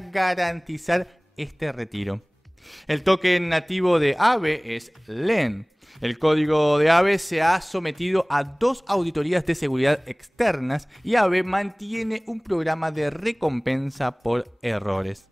garantizar este retiro. El token nativo de AVE es LEN. El código de AVE se ha sometido a dos auditorías de seguridad externas y AVE mantiene un programa de recompensa por errores.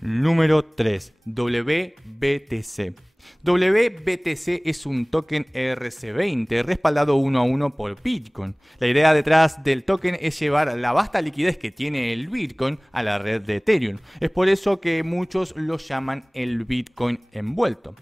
Número 3. WBTC. WBTC es un token ERC20 respaldado uno a uno por Bitcoin. La idea detrás del token es llevar la vasta liquidez que tiene el Bitcoin a la red de Ethereum. Es por eso que muchos lo llaman el Bitcoin envuelto.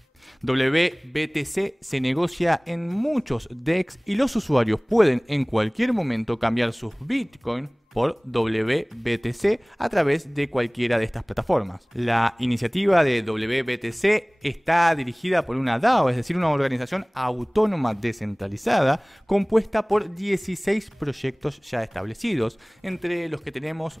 WBTC se negocia en muchos DEX y los usuarios pueden en cualquier momento cambiar sus Bitcoin por WBTC a través de cualquiera de estas plataformas. La iniciativa de WBTC está dirigida por una DAO, es decir, una organización autónoma descentralizada compuesta por 16 proyectos ya establecidos, entre los que tenemos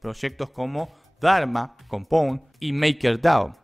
proyectos como Dharma, Compound y MakerDAO.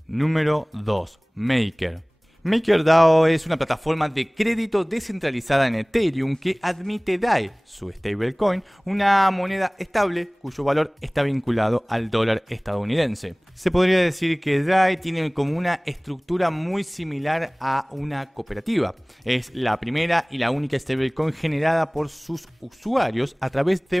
Número 2. Maker. MakerDAO es una plataforma de crédito descentralizada en Ethereum que admite DAI, su stablecoin, una moneda estable cuyo valor está vinculado al dólar estadounidense. Se podría decir que DAI tiene como una estructura muy similar a una cooperativa. Es la primera y la única stablecoin generada por sus usuarios a través de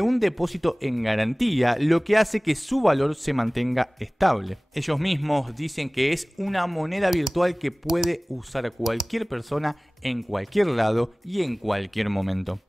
un depósito en garantía, lo que hace que su valor se mantenga estable. Ellos mismos dicen que es una moneda virtual que puede usar cualquier persona en cualquier lado y en cualquier momento.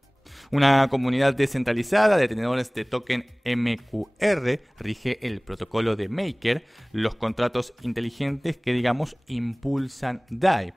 Una comunidad descentralizada de tenedores de token MQR rige el protocolo de Maker, los contratos inteligentes que digamos impulsan DAI.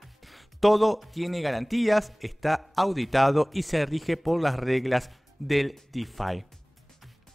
Todo tiene garantías, está auditado y se rige por las reglas del DeFi.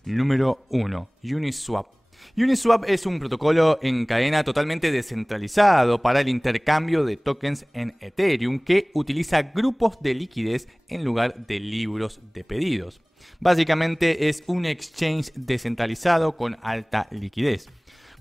Número 1. Uniswap Uniswap es un protocolo en cadena totalmente descentralizado para el intercambio de tokens en Ethereum que utiliza grupos de liquidez en lugar de libros de pedidos. Básicamente es un exchange descentralizado con alta liquidez.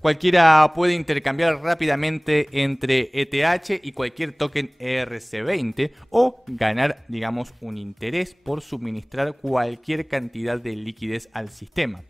Cualquiera puede intercambiar rápidamente entre ETH y cualquier token ERC20 o ganar, digamos, un interés por suministrar cualquier cantidad de liquidez al sistema.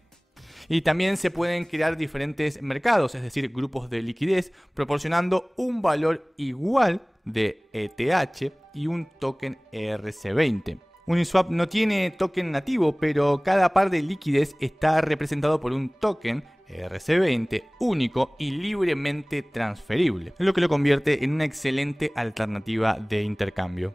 Y también se pueden crear diferentes mercados, es decir, grupos de liquidez, proporcionando un valor igual de ETH y un token ERC20. Uniswap no tiene token nativo, pero cada par de liquidez está representado por un token ERC20 único y libremente transferible, lo que lo convierte en una excelente alternativa de intercambio.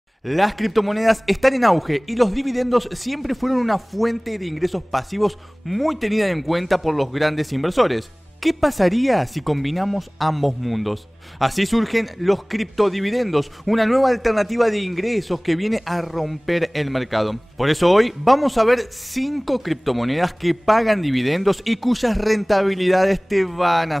Las criptomonedas están en auge y los dividendos siempre fueron una fuente de ingresos pasivos muy tenida en cuenta por los grandes inversores. ¿Qué pasaría si combinamos ambos mundos? Así surgen los criptodividendos, una nueva alternativa de ingresos que viene a romper el mercado. Por eso hoy vamos a ver 5 criptomonedas que pagan dividendos y cuyas rentabilidades te van a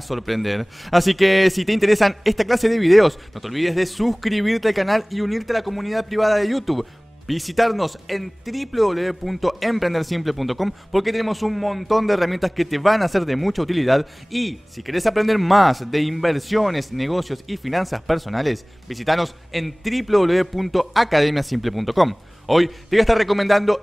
sorprender. Así que si te interesan esta clase de videos, no te olvides de suscribirte al canal y unirte a la comunidad privada de YouTube visitarnos en www.emprendersimple.com porque tenemos un montón de herramientas que te van a ser de mucha utilidad y si querés aprender más de inversiones, negocios y finanzas personales, visítanos en www.academiasimple.com. Hoy te voy a estar recomendando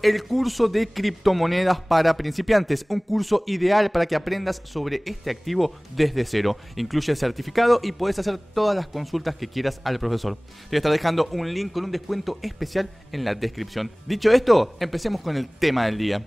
el curso de criptomonedas para principiantes, un curso ideal para que aprendas sobre este activo desde cero. Incluye el certificado y puedes hacer todas las consultas que quieras al profesor. Te voy a estar dejando un link con un descuento especial en la descripción. Dicho esto, empecemos con el tema del día.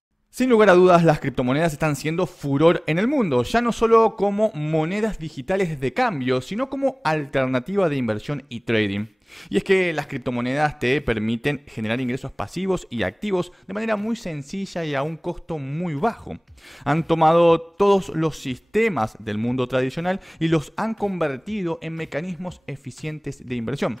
Sin lugar a dudas, las criptomonedas están siendo furor en el mundo, ya no solo como monedas digitales de cambio, sino como alternativa de inversión y trading. Y es que las criptomonedas te permiten generar ingresos pasivos y activos de manera muy sencilla y a un costo muy bajo. Han tomado todos los sistemas del mundo tradicional y los han convertido en mecanismos eficientes de inversión.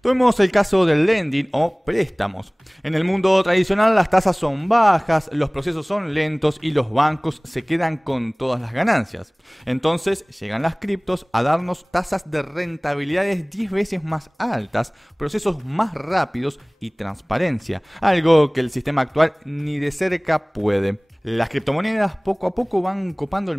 Tomemos el caso del lending o préstamos. En el mundo tradicional las tasas son bajas, los procesos son lentos y los bancos se quedan con todas las ganancias. Entonces llegan las criptos a darnos tasas de rentabilidades 10 veces más altas, procesos más rápidos y transparencia, algo que el sistema actual ni de cerca puede. Las criptomonedas poco a poco van copando el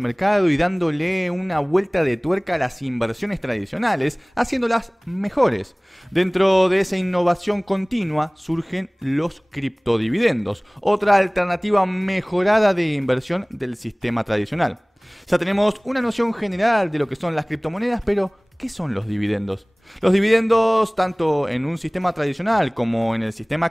mercado y dándole una vuelta de tuerca a las inversiones tradicionales, haciéndolas mejores. Dentro de esa innovación continua surgen los criptodividendos, otra alternativa mejorada de inversión del sistema tradicional. Ya tenemos una noción general de lo que son las criptomonedas, pero ¿qué son los dividendos? Los dividendos, tanto en un sistema tradicional como en el sistema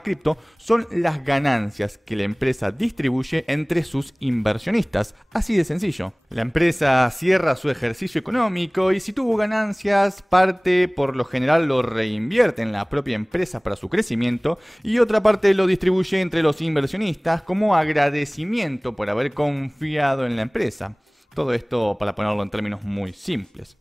cripto, son las ganancias que la empresa distribuye entre sus inversionistas. Así de sencillo. La empresa cierra su ejercicio económico y si tuvo ganancias, parte por lo general lo reinvierte en la propia empresa para su crecimiento y otra parte lo distribuye entre los inversionistas como agradecimiento por haber confiado en la empresa. Todo esto para ponerlo en términos muy simples.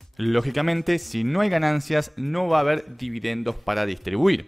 Lógicamente, si no hay ganancias, no va a haber dividendos para distribuir.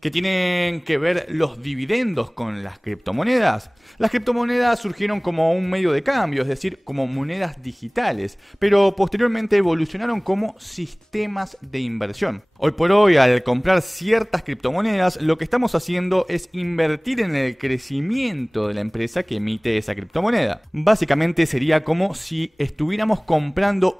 ¿Qué tienen que ver los dividendos con las criptomonedas? Las criptomonedas surgieron como un medio de cambio, es decir, como monedas digitales, pero posteriormente evolucionaron como sistemas de inversión. Hoy por hoy, al comprar ciertas criptomonedas, lo que estamos haciendo es invertir en el crecimiento de la empresa que emite esa criptomoneda. Básicamente sería como si estuviéramos comprando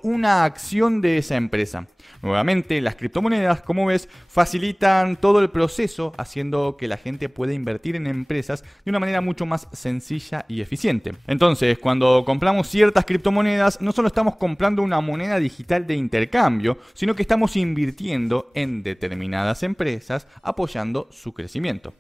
una acción de esa empresa. Nuevamente, las criptomonedas, como ves, facilitan todo el proceso, haciendo que la gente pueda invertir en empresas de una manera mucho más sencilla y eficiente. Entonces, cuando compramos ciertas criptomonedas, no solo estamos comprando una moneda digital de intercambio, sino que estamos invirtiendo en determinadas empresas, apoyando su crecimiento.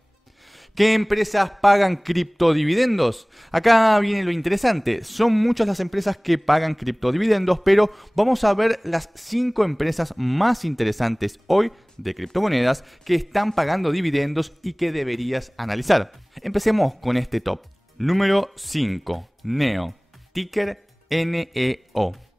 ¿Qué empresas pagan criptodividendos? Acá viene lo interesante. Son muchas las empresas que pagan criptodividendos, pero vamos a ver las 5 empresas más interesantes hoy de criptomonedas que están pagando dividendos y que deberías analizar. Empecemos con este top. Número 5. Neo. Ticker NEO.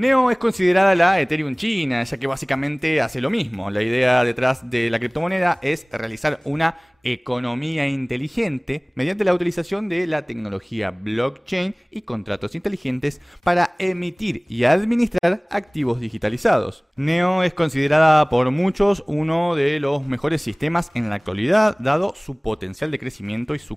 Neo es considerada la Ethereum china, ya que básicamente hace lo mismo. La idea detrás de la criptomoneda es realizar una economía inteligente mediante la utilización de la tecnología blockchain y contratos inteligentes para emitir y administrar activos digitalizados. Neo es considerada por muchos uno de los mejores sistemas en la actualidad, dado su potencial de crecimiento y su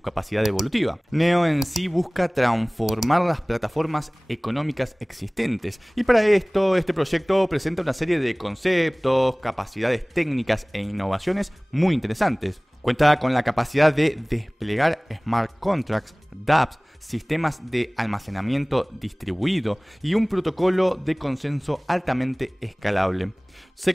capacidad evolutiva. Neo en sí busca transformar las plataformas económicas existentes y para esto este proyecto presenta una serie de conceptos, capacidades técnicas e innovaciones muy interesantes. Cuenta con la capacidad de desplegar smart contracts, dApps, sistemas de almacenamiento distribuido y un protocolo de consenso altamente escalable. Sé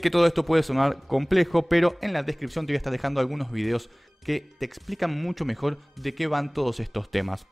que todo esto puede sonar complejo, pero en la descripción te voy a estar dejando algunos videos que te explican mucho mejor de qué van todos estos temas.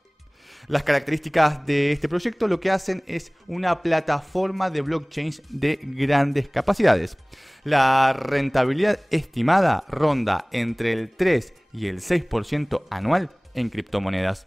Las características de este proyecto lo que hacen es una plataforma de blockchains de grandes capacidades. La rentabilidad estimada ronda entre el 3 y el 6% anual en criptomonedas.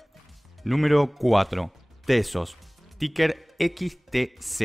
Número 4. Tesos. Ticker XTZ.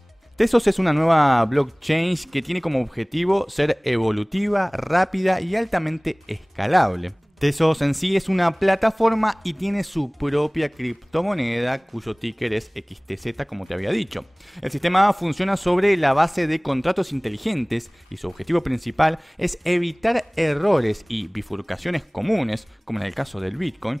Tesos es una nueva blockchain que tiene como objetivo ser evolutiva, rápida y altamente escalable. Tesos en sí es una plataforma y tiene su propia criptomoneda cuyo ticker es XTZ como te había dicho. El sistema funciona sobre la base de contratos inteligentes y su objetivo principal es evitar errores y bifurcaciones comunes, como en el caso del Bitcoin,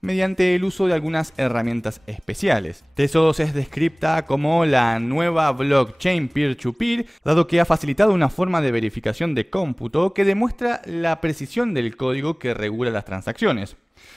mediante el uso de algunas herramientas especiales. Tesos es descripta como la nueva blockchain peer-to-peer, -peer, dado que ha facilitado una forma de verificación de cómputo que demuestra la precisión del código que regula las transacciones transacciones.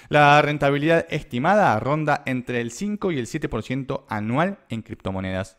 La rentabilidad estimada ronda entre el 5 y el 7% anual en criptomonedas.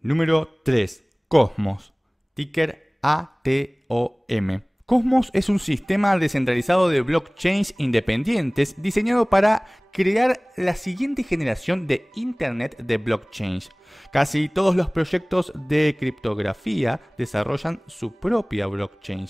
Número 3. Cosmos. Ticker ATOM. Cosmos es un sistema descentralizado de blockchains independientes diseñado para crear la siguiente generación de Internet de blockchains. Casi todos los proyectos de criptografía desarrollan su propia blockchain.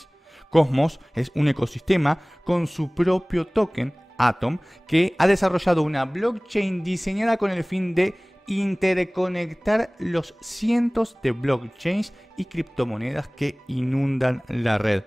Cosmos es un ecosistema con su propio token, Atom, que ha desarrollado una blockchain diseñada con el fin de interconectar los cientos de blockchains y criptomonedas que inundan la red.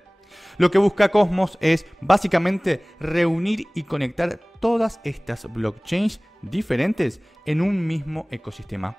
Lo que busca Cosmos es básicamente reunir y conectar todas estas blockchains diferentes en un mismo ecosistema.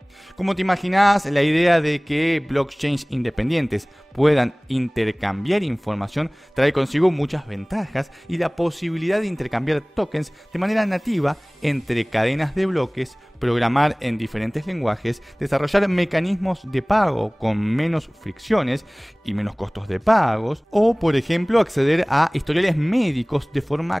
Como te imaginas, la idea de que blockchains independientes puedan intercambiar información trae consigo muchas ventajas y la posibilidad de intercambiar tokens de manera nativa entre cadenas de bloques, programar en diferentes lenguajes, desarrollar mecanismos de pago con menos fricciones y menos costos de pagos, o por ejemplo acceder a historiales médicos de forma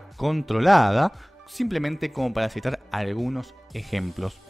controlada, simplemente como para citar algunos ejemplos.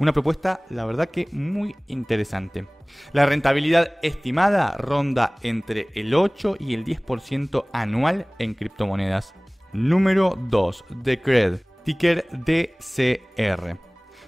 Una propuesta, la verdad que muy interesante. La rentabilidad estimada ronda entre el 8 y el 10% anual en criptomonedas. Número 2. Decred, ticker DCR.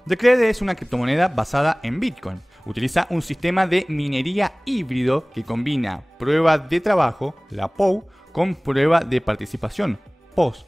Decred es una criptomoneda basada en Bitcoin. Utiliza un sistema de minería híbrido que combina prueba de trabajo, la POW, con prueba de participación, POS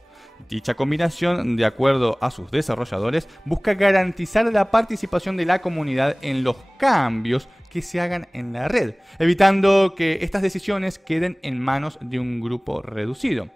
Dicha combinación, de acuerdo a sus desarrolladores, busca garantizar la participación de la comunidad en los cambios que se hagan en la red, evitando que estas decisiones queden en manos de un grupo reducido.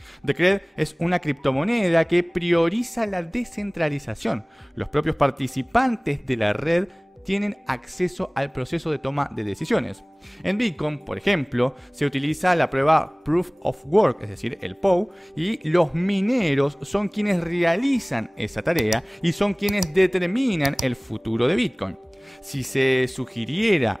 Decred es una criptomoneda que prioriza la descentralización. Los propios participantes de la red tienen acceso al proceso de toma de decisiones. En Bitcoin, por ejemplo, se utiliza la prueba Proof of Work, es decir, el POW, y los mineros son quienes realizan esa tarea y son quienes determinan el futuro de Bitcoin. Si se sugiriera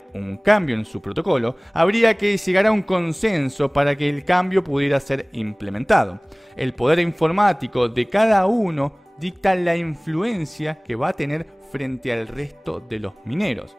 un cambio en su protocolo, habría que llegar a un consenso para que el cambio pudiera ser implementado. El poder informático de cada uno dicta la influencia que va a tener frente al resto de los mineros.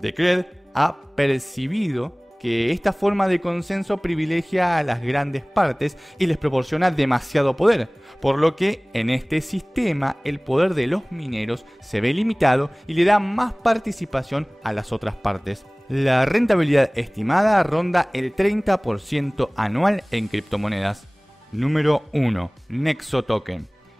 Decred ha percibido que esta forma de consenso privilegia a las grandes partes y les proporciona demasiado poder, por lo que en este sistema el poder de los mineros se ve limitado y le da más participación a las otras partes. La rentabilidad estimada ronda el 30% anual en criptomonedas. Número 1. Nexo Token.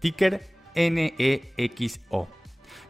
Ticker NEXO.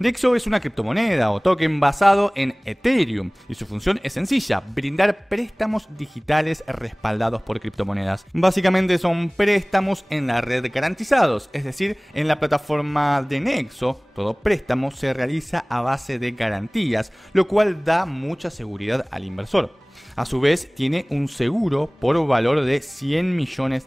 Nexo es una criptomoneda o token basado en Ethereum y su función es sencilla, brindar préstamos digitales respaldados por criptomonedas. Básicamente son préstamos en la red garantizados, es decir, en la plataforma de Nexo, todo préstamo se realiza a base de garantías, lo cual da mucha seguridad al inversor. A su vez, tiene un seguro por valor de 100 millones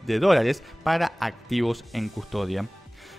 de dólares para activos en custodia.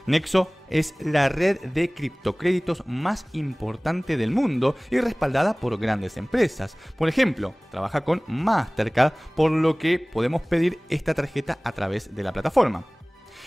Nexo es la red de criptocréditos más importante del mundo y respaldada por grandes empresas. Por ejemplo, trabaja con Mastercard, por lo que podemos pedir esta tarjeta a través de la plataforma.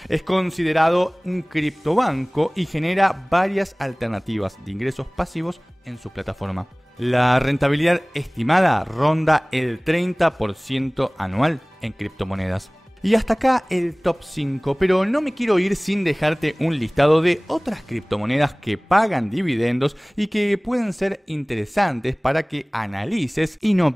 Es considerado un criptobanco y genera varias alternativas de ingresos pasivos en su plataforma. La rentabilidad estimada ronda el 30% anual en criptomonedas. Y hasta acá el top 5, pero no me quiero ir sin dejarte un listado de otras criptomonedas que pagan dividendos y que pueden ser interesantes para que analices y no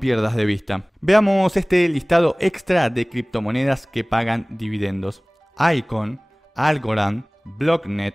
pierdas de vista. Veamos este listado extra de criptomonedas que pagan dividendos. Icon, Algorand, Blocknet,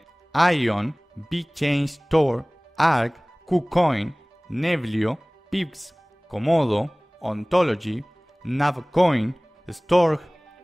Ion, BChain Store, ARC, KuCoin, Nevlio, Pips, Komodo, Ontology, Navcoin, Storg,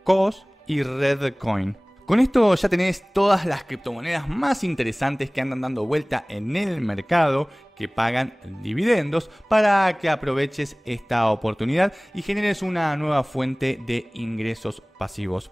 COS y Redcoin. Con esto ya tenés todas las criptomonedas más interesantes que andan dando vuelta en el mercado que pagan dividendos para que aproveches esta oportunidad y generes una nueva fuente de ingresos pasivos.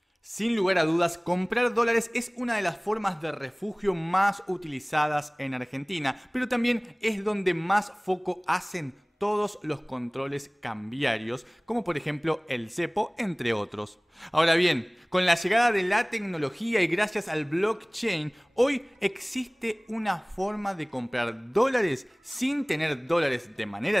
Sin lugar a dudas, comprar dólares es una de las formas de refugio más utilizadas en Argentina, pero también es donde más foco hacen todos los controles cambiarios, como por ejemplo el cepo, entre otros. Ahora bien, con la llegada de la tecnología y gracias al blockchain, hoy existe una forma de comprar dólares sin tener dólares de manera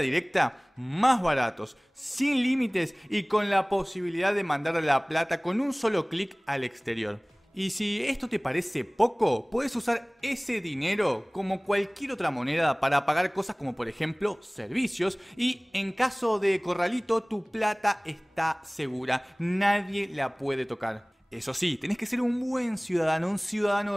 directa, más baratos, sin límites y con la posibilidad de mandar la plata con un solo clic al exterior. Y si esto te parece poco, puedes usar ese dinero como cualquier otra moneda para pagar cosas como por ejemplo servicios y en caso de corralito tu plata está segura, nadie la puede tocar. Eso sí, tenés que ser un buen ciudadano, un ciudadano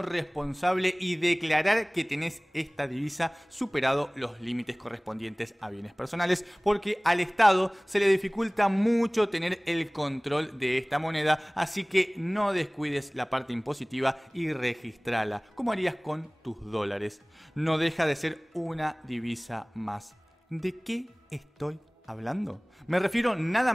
responsable y declarar que tenés esta divisa superado los límites correspondientes a bienes personales, porque al Estado se le dificulta mucho tener el control de esta moneda, así que no descuides la parte impositiva y registrala, como harías con tus dólares. No deja de ser una divisa más. ¿De qué estoy hablando? Me refiero nada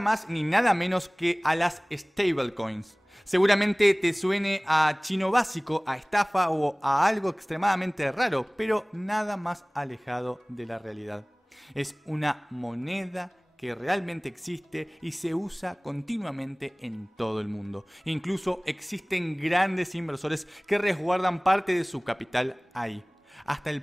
más ni nada menos que a las stablecoins. Seguramente te suene a chino básico, a estafa o a algo extremadamente raro, pero nada más alejado de la realidad. Es una moneda que realmente existe y se usa continuamente en todo el mundo. Incluso existen grandes inversores que resguardan parte de su capital ahí. Hasta el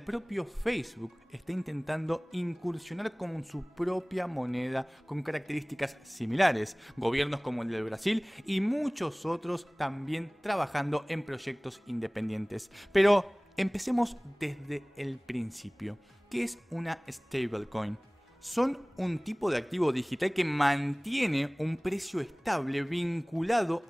propio Facebook está intentando incursionar con su propia moneda con características similares. Gobiernos como el de Brasil y muchos otros también trabajando en proyectos independientes. Pero empecemos desde el principio. ¿Qué es una stablecoin? son un tipo de activo digital que mantiene un precio estable vinculado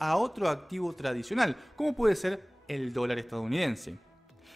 a otro activo tradicional, como puede ser el dólar estadounidense.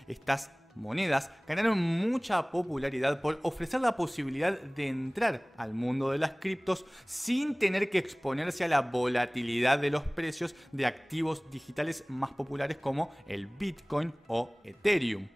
Estás monedas ganaron mucha popularidad por ofrecer la posibilidad de entrar al mundo de las criptos sin tener que exponerse a la volatilidad de los precios de activos digitales más populares como el Bitcoin o Ethereum.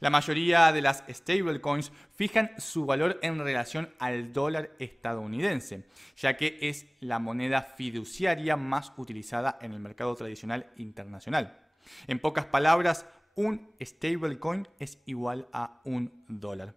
La mayoría de las stablecoins fijan su valor en relación al dólar estadounidense, ya que es la moneda fiduciaria más utilizada en el mercado tradicional internacional. En pocas palabras, un stablecoin es igual a un dólar.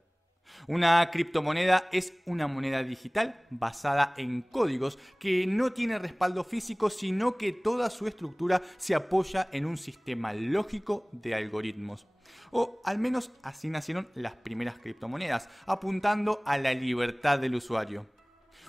Una criptomoneda es una moneda digital basada en códigos que no tiene respaldo físico, sino que toda su estructura se apoya en un sistema lógico de algoritmos. O al menos así nacieron las primeras criptomonedas, apuntando a la libertad del usuario.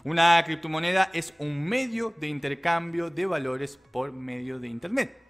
Una criptomoneda es un medio de intercambio de valores por medio de Internet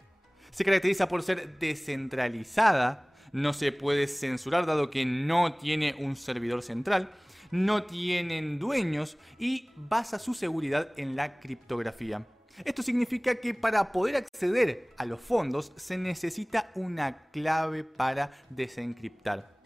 se caracteriza por ser descentralizada, no se puede censurar dado que no tiene un servidor central, no tienen dueños y basa su seguridad en la criptografía. Esto significa que para poder acceder a los fondos se necesita una clave para desencriptar.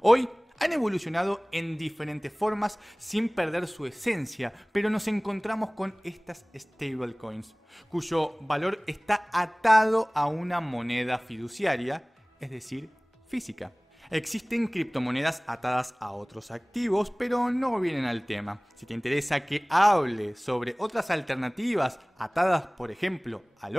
Hoy han evolucionado en diferentes formas sin perder su esencia, pero nos encontramos con estas stablecoins, cuyo valor está atado a una moneda fiduciaria, es decir, física. Existen criptomonedas atadas a otros activos, pero no vienen al tema. Si te interesa que hable sobre otras alternativas atadas, por ejemplo, al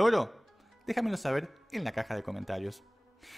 oro, déjamelo saber en la caja de comentarios.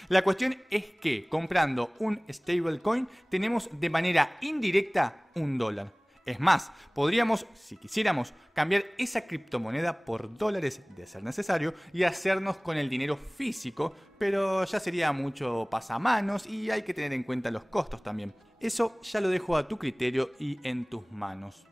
La cuestión es que comprando un stablecoin tenemos de manera indirecta un dólar. Es más, podríamos, si quisiéramos, cambiar esa criptomoneda por dólares de ser necesario y hacernos con el dinero físico, pero ya sería mucho pasamanos y hay que tener en cuenta los costos también. Eso ya lo dejo a tu criterio y en tus manos.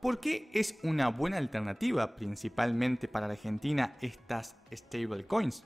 ¿Por qué es una buena alternativa principalmente para Argentina estas stablecoins?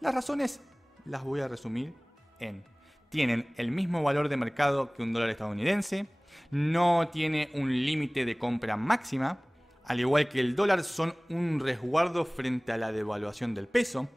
Las razones las voy a resumir en tienen el mismo valor de mercado que un dólar estadounidense, no tiene un límite de compra máxima, al igual que el dólar son un resguardo frente a la devaluación del peso,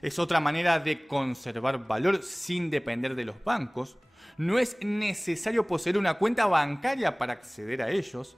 es otra manera de conservar valor sin depender de los bancos, no es necesario poseer una cuenta bancaria para acceder a ellos,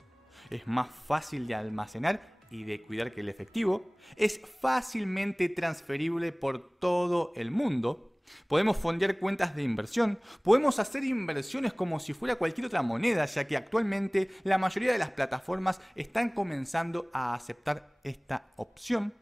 es más fácil de almacenar y de cuidar que el efectivo, es fácilmente transferible por todo el mundo, Podemos fondear cuentas de inversión, podemos hacer inversiones como si fuera cualquier otra moneda, ya que actualmente la mayoría de las plataformas están comenzando a aceptar esta opción.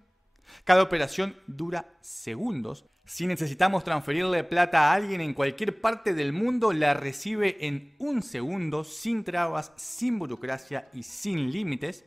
Cada operación dura segundos. Si necesitamos transferirle plata a alguien en cualquier parte del mundo, la recibe en un segundo, sin trabas, sin burocracia y sin límites.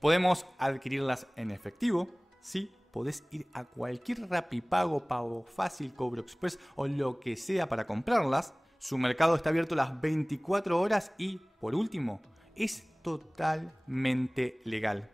Podemos adquirirlas en efectivo, sí, podés ir a cualquier Rapipago, Pago Fácil, Cobro Express o lo que sea para comprarlas. Su mercado está abierto las 24 horas y, por último, es totalmente legal.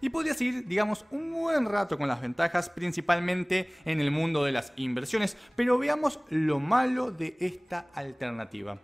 Y podría seguir, digamos, un buen rato con las ventajas, principalmente en el mundo de las inversiones, pero veamos lo malo de esta alternativa.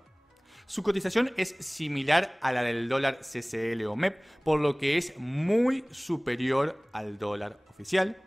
Su cotización es similar a la del dólar CCL o MEP, por lo que es muy superior al dólar oficial.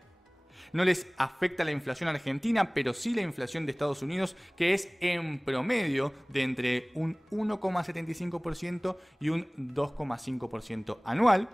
No les afecta la inflación argentina, pero sí la inflación de Estados Unidos, que es en promedio de entre un 1,75% y un 2,5% anual.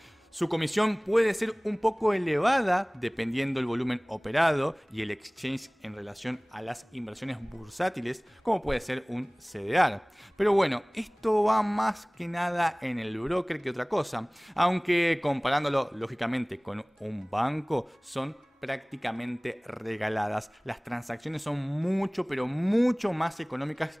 Su comisión puede ser un poco elevada dependiendo el volumen operado y el exchange en relación a las inversiones bursátiles, como puede ser un CDR. Pero bueno, esto va más que nada en el broker que otra cosa, aunque comparándolo lógicamente con un banco son prácticamente regaladas. Las transacciones son mucho, pero mucho más económicas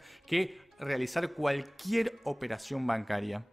que realizar cualquier operación bancaria.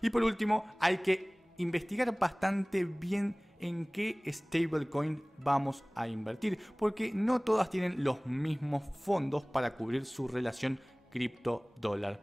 Y por último, hay que investigar bastante bien en qué stablecoin vamos a invertir, porque no todas tienen los mismos fondos para cubrir su relación cripto-dólar.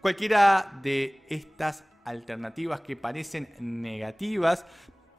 Cualquiera de estas alternativas que parecen negativas,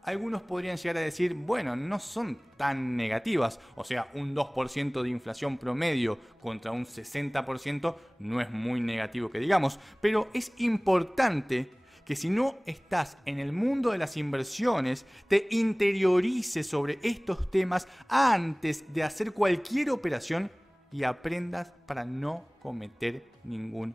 algunos podrían llegar a decir, bueno, no son tan negativas, o sea, un 2% de inflación promedio contra un 60% no es muy negativo que digamos, pero es importante que si no estás en el mundo de las inversiones, te interiorices sobre estos temas antes de hacer cualquier operación y aprendas para no cometer ningún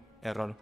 error.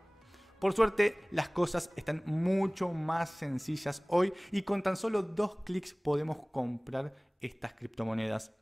Por suerte, las cosas están mucho más sencillas hoy y con tan solo dos clics podemos comprar estas criptomonedas.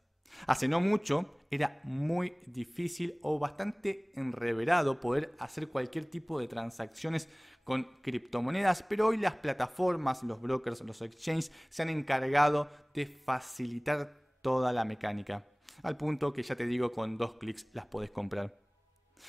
Hace no mucho era muy difícil o bastante enreverado poder hacer cualquier tipo de transacciones con criptomonedas, pero hoy las plataformas, los brokers, los exchanges se han encargado de facilitar toda la mecánica, al punto que ya te digo con dos clics las podés comprar.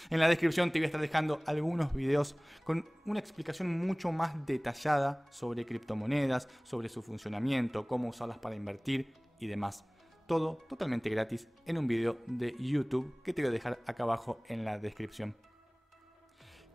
En la descripción te voy a estar dejando algunos videos con una explicación mucho más detallada sobre criptomonedas, sobre su funcionamiento, cómo usarlas para invertir y demás. Todo totalmente gratis en un video de YouTube que te voy a dejar acá abajo en la descripción.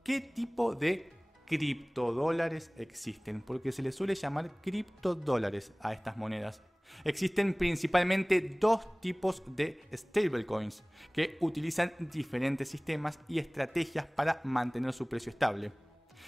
¿Qué tipo de criptodólares existen, porque se les suele llamar criptodólares a estas monedas. Existen principalmente dos tipos de stablecoins que utilizan diferentes sistemas y estrategias para mantener su precio estable.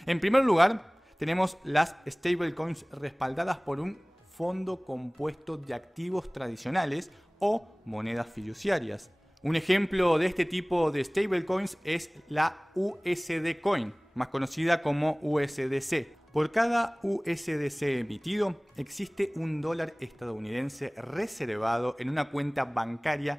En primer lugar, tenemos las stablecoins respaldadas por un fondo compuesto de activos tradicionales o monedas fiduciarias. Un ejemplo de este tipo de stablecoins es la USD Coin, más conocida como USDC. Por cada USDC emitido existe un dólar estadounidense reservado en una cuenta bancaria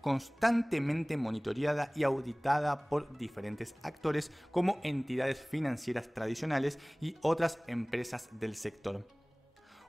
constantemente monitoreada y auditada por diferentes actores como entidades financieras tradicionales y otras empresas del sector.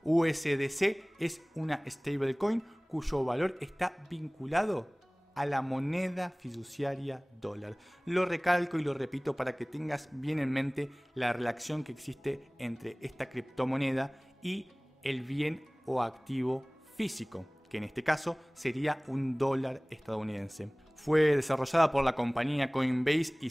USDC es una stablecoin cuyo valor está vinculado a la moneda fiduciaria dólar. Lo recalco y lo repito para que tengas bien en mente la relación que existe entre esta criptomoneda y el bien o activo físico, que en este caso sería un dólar estadounidense. fue desarrollada por la compañía Coinbase y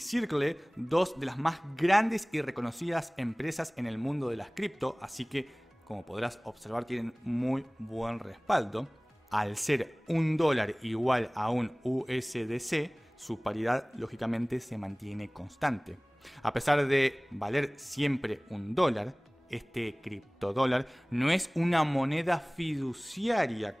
Circle, dos de las más grandes y reconocidas empresas en el mundo de las cripto, así que como podrás observar tienen muy buen respaldo. Al ser un dólar igual a un USDC, su paridad lógicamente se mantiene constante. A pesar de valer siempre un dólar, este criptodólar no es una moneda fiduciaria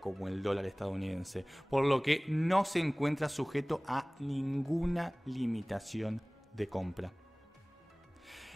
como el dólar estadounidense, por lo que no se encuentra sujeto a ninguna limitación de compra.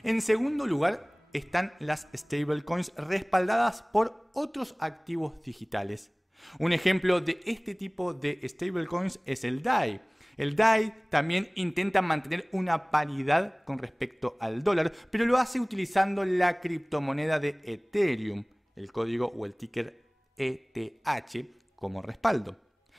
En segundo lugar están las stablecoins respaldadas por otros activos digitales. Un ejemplo de este tipo de stablecoins es el DAI, el DAI también intenta mantener una paridad con respecto al dólar, pero lo hace utilizando la criptomoneda de Ethereum, el código o el ticker ETH como respaldo,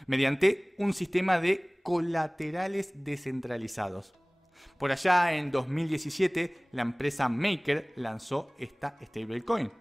mediante un sistema de colaterales descentralizados. Por allá en 2017, la empresa Maker lanzó esta stablecoin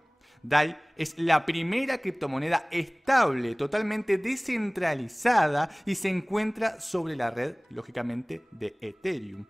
DAI es la primera criptomoneda estable, totalmente descentralizada y se encuentra sobre la red, lógicamente, de Ethereum.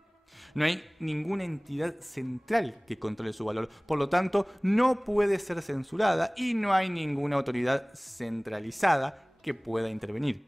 No hay ninguna entidad central que controle su valor, por lo tanto no puede ser censurada y no hay ninguna autoridad centralizada que pueda intervenir.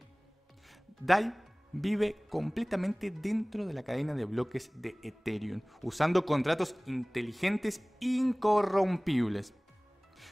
DAI vive completamente dentro de la cadena de bloques de Ethereum, usando contratos inteligentes incorrompibles.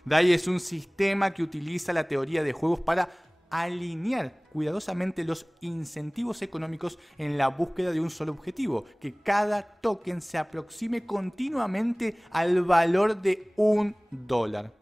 DAI es un sistema que utiliza la teoría de juegos para alinear cuidadosamente los incentivos económicos en la búsqueda de un solo objetivo, que cada token se aproxime continuamente al valor de un dólar.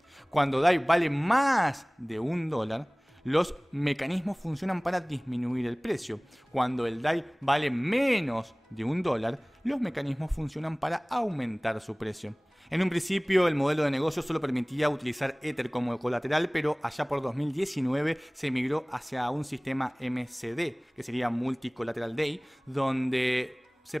Cuando DAI vale más de un dólar, los mecanismos funcionan para disminuir el precio. Cuando el DAI vale menos de un dólar, los mecanismos funcionan para aumentar su precio. En un principio el modelo de negocio solo permitía utilizar Ether como colateral, pero allá por 2019 se migró hacia un sistema MCD, que sería Multi-Collateral Day, donde se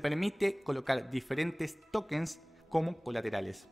permite colocar diferentes tokens como colaterales.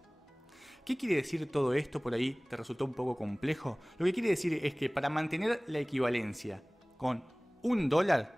¿Qué quiere decir todo esto? Por ahí te resultó un poco complejo. Lo que quiere decir es que para mantener la equivalencia con un dólar,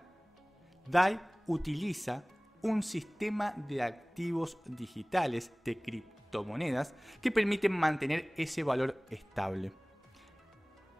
DAI utiliza un sistema de activos digitales de cripto monedas que permiten mantener ese valor estable.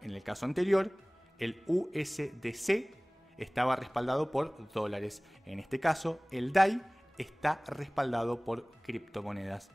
En el caso anterior, el USDC estaba respaldado por dólares. En este caso, el DAI está respaldado por criptomonedas.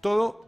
Todo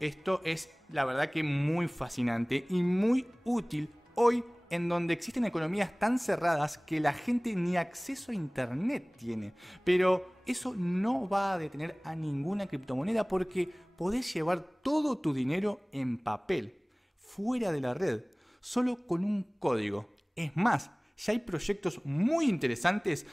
esto es la verdad que muy fascinante y muy útil hoy en donde existen economías tan cerradas que la gente ni acceso a Internet tiene. Pero eso no va a detener a ninguna criptomoneda porque podés llevar todo tu dinero en papel, fuera de la red, solo con un código. Es más, ya hay proyectos muy interesantes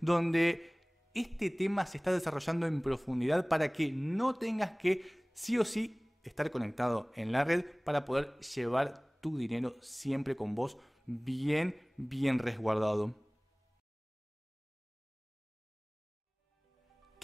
donde este tema se está desarrollando en profundidad para que no tengas que sí o sí estar conectado en la red para poder llevar tu dinero siempre con vos bien, bien resguardado.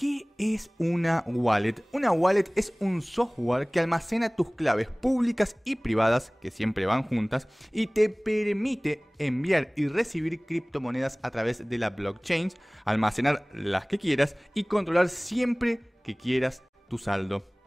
¿Qué es una wallet? Una wallet es un software que almacena tus claves públicas y privadas, que siempre van juntas, y te permite enviar y recibir criptomonedas a través de la blockchain, almacenar las que quieras y controlar siempre que quieras tu saldo.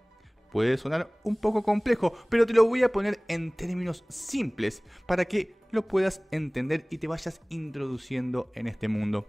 Puede sonar un poco complejo, pero te lo voy a poner en términos simples para que lo puedas entender y te vayas introduciendo en este mundo.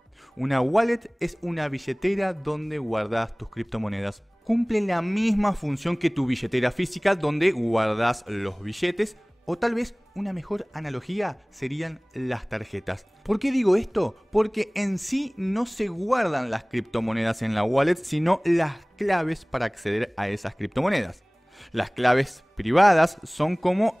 Una wallet es una billetera donde guardas tus criptomonedas. Cumple la misma función que tu billetera física donde guardas los billetes o tal vez una mejor analogía serían las tarjetas. ¿Por qué digo esto? Porque en sí no se guardan las criptomonedas en la wallet, sino las claves para acceder a esas criptomonedas. Las claves privadas son como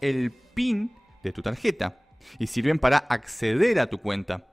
el PIN de tu tarjeta y sirven para acceder a tu cuenta.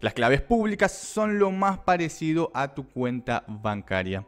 Las claves públicas son lo más parecido a tu cuenta bancaria.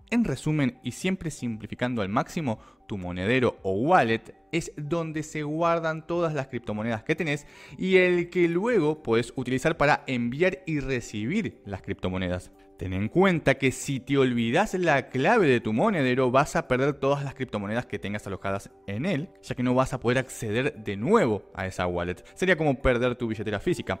En resumen, y siempre simplificando al máximo, tu monedero o wallet es donde se guardan todas las criptomonedas que tenés y el que luego puedes utilizar para enviar y recibir las criptomonedas. Ten en cuenta que si te olvidas la clave de tu monedero vas a perder todas las criptomonedas que tengas alojadas en él, ya que no vas a poder acceder de nuevo a esa wallet. Sería como perder tu billetera física.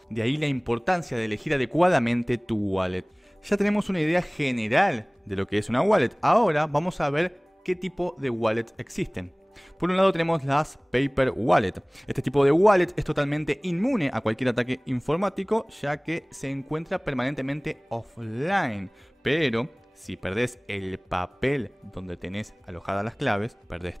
De ahí la importancia de elegir adecuadamente tu wallet. Ya tenemos una idea general de lo que es una wallet. Ahora vamos a ver qué tipo de wallets existen. Por un lado tenemos las Paper Wallet. Este tipo de wallet es totalmente inmune a cualquier ataque informático ya que se encuentra permanentemente offline. Pero si perdés el papel donde tenés alojadas las claves, perdés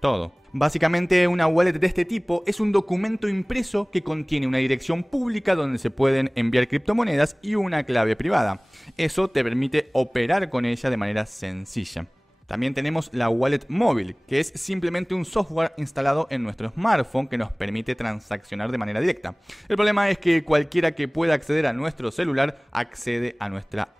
todo. Básicamente una wallet de este tipo es un documento impreso que contiene una dirección pública donde se pueden enviar criptomonedas y una clave privada. Eso te permite operar con ella de manera sencilla. También tenemos la wallet móvil, que es simplemente un software instalado en nuestro smartphone que nos permite transaccionar de manera directa. El problema es que cualquiera que pueda acceder a nuestro celular accede a nuestra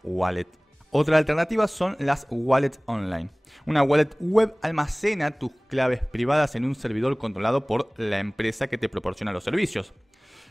wallet. Otra alternativa son las wallets online. Una wallet web almacena tus claves privadas en un servidor controlado por la empresa que te proporciona los servicios.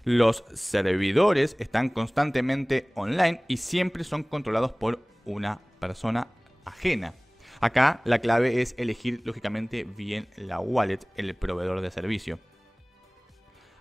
Los servidores están constantemente online y siempre son controlados por una persona ajena. Acá la clave es elegir lógicamente bien la wallet, el proveedor de servicio.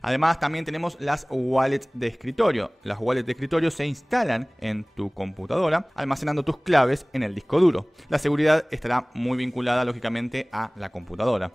Además también tenemos las wallets de escritorio. Las wallets de escritorio se instalan en tu computadora almacenando tus claves en el disco duro. La seguridad estará muy vinculada lógicamente a la computadora.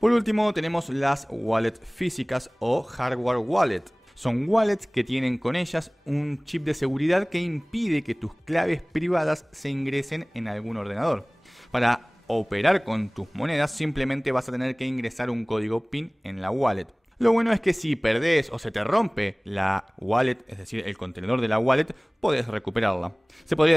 Por último tenemos las wallets físicas o hardware wallet. Son wallets que tienen con ellas un chip de seguridad que impide que tus claves privadas se ingresen en algún ordenador. Para operar con tus monedas simplemente vas a tener que ingresar un código PIN en la wallet. Lo bueno es que si perdés o se te rompe la wallet, es decir, el contenedor de la wallet, podés recuperarla. Se podría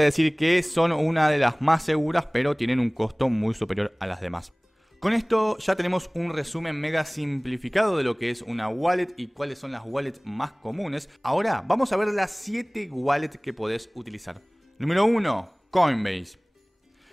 decir que son una de las más seguras, pero tienen un costo muy superior a las demás. Con esto ya tenemos un resumen mega simplificado de lo que es una wallet y cuáles son las wallets más comunes. Ahora vamos a ver las 7 wallets que podés utilizar. Número 1, Coinbase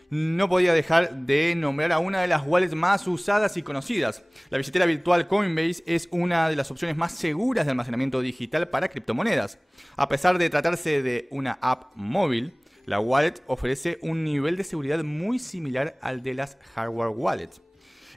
no podía dejar de nombrar a una de las wallets más usadas y conocidas. La billetera virtual Coinbase es una de las opciones más seguras de almacenamiento digital para criptomonedas. A pesar de tratarse de una app móvil, la wallet ofrece un nivel de seguridad muy similar al de las hardware wallets.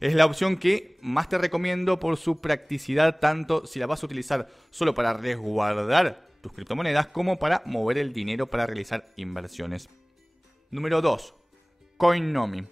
Es la opción que más te recomiendo por su practicidad tanto si la vas a utilizar solo para resguardar tus criptomonedas como para mover el dinero para realizar inversiones. Número 2. Coinomi.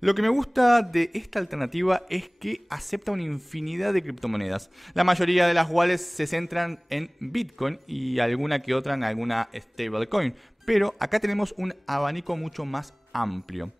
Lo que me gusta de esta alternativa es que acepta una infinidad de criptomonedas. La mayoría de las wallets se centran en Bitcoin y alguna que otra en alguna stablecoin, pero acá tenemos un abanico mucho más amplio.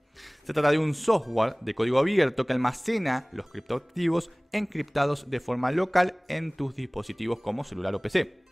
Se trata de un software de código abierto que almacena los criptoactivos encriptados de forma local en tus dispositivos como celular o PC.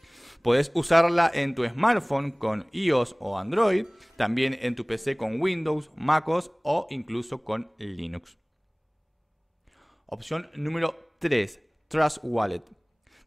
Puedes usarla en tu smartphone con iOS o Android, también en tu PC con Windows, MacOS o incluso con Linux. Opción número 3, Trust Wallet.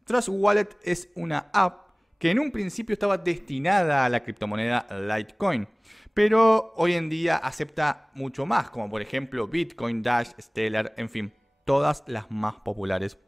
Trust Wallet es una app que en un principio estaba destinada a la criptomoneda Litecoin, pero hoy en día acepta mucho más, como por ejemplo Bitcoin, Dash, Stellar, en fin, todas las más populares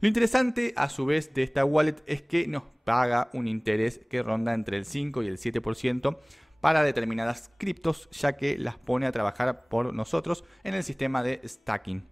lo interesante a su vez de esta wallet es que nos paga un interés que ronda entre el 5 y el 7% para determinadas criptos, ya que las pone a trabajar por nosotros en el sistema de stacking.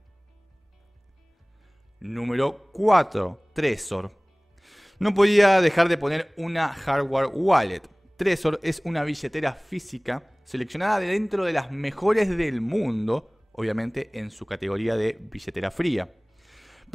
Número 4. Trezor. No podía dejar de poner una hardware wallet. Trezor es una billetera física seleccionada de dentro de las mejores del mundo, obviamente en su categoría de billetera fría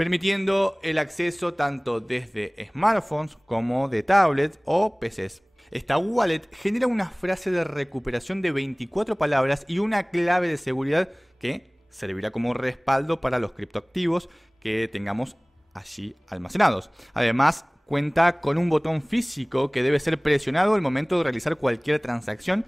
permitiendo el acceso tanto desde smartphones como de tablets o PCs. Esta wallet genera una frase de recuperación de 24 palabras y una clave de seguridad que servirá como respaldo para los criptoactivos que tengamos allí almacenados. Además, cuenta con un botón físico que debe ser presionado al momento de realizar cualquier transacción,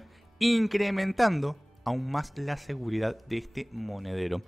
incrementando aún más la seguridad de este monedero.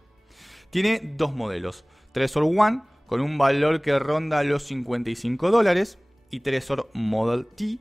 Tiene dos modelos, Trezor One con un valor que ronda los 55 dólares y Trezor Model T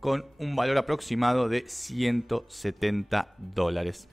con un valor aproximado de 170 dólares.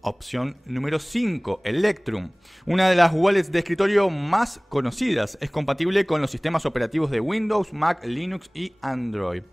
Opción número 5, Electrum. Una de las wallets de escritorio más conocidas. Es compatible con los sistemas operativos de Windows, Mac, Linux y Android.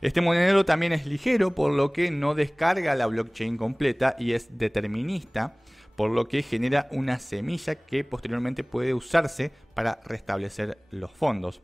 Este monedero también es ligero, por lo que no descarga la blockchain completa y es determinista, por lo que genera una semilla que posteriormente puede usarse para restablecer los fondos.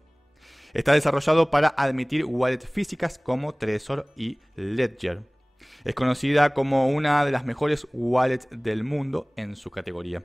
Está desarrollado para admitir wallets físicas como Trezor y Ledger. Es conocida como una de las mejores wallets del mundo en su categoría.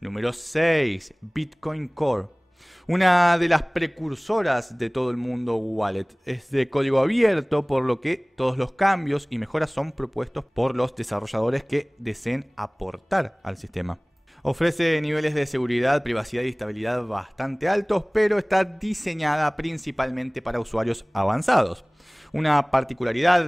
Número 6. Bitcoin Core. Una de las precursoras de todo el mundo wallet. Es de código abierto, por lo que todos los cambios y mejoras son propuestos por los desarrolladores que deseen aportar al sistema. Ofrece niveles de seguridad, privacidad y estabilidad bastante altos, pero está diseñada principalmente para usuarios avanzados. Una particularidad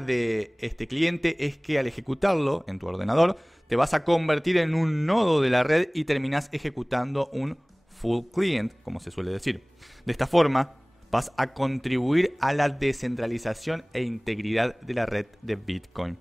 de este cliente es que al ejecutarlo en tu ordenador, te vas a convertir en un nodo de la red y terminas ejecutando un full client, como se suele decir. De esta forma, vas a contribuir a la descentralización e integridad de la red de Bitcoin.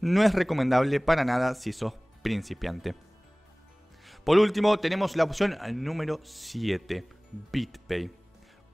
No es recomendable para nada si sos principiante. Por último, tenemos la opción número 7, BitPay.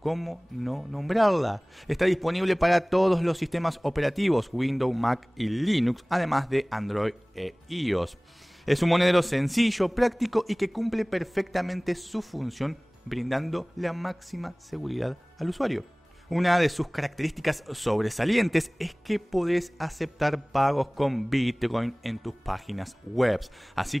¿Cómo no nombrarla? Está disponible para todos los sistemas operativos Windows, Mac y Linux, además de Android e iOS. Es un monedero sencillo, práctico y que cumple perfectamente su función brindando la máxima seguridad al usuario. Una de sus características sobresalientes es que podés aceptar pagos con Bitcoin en tus páginas web. Así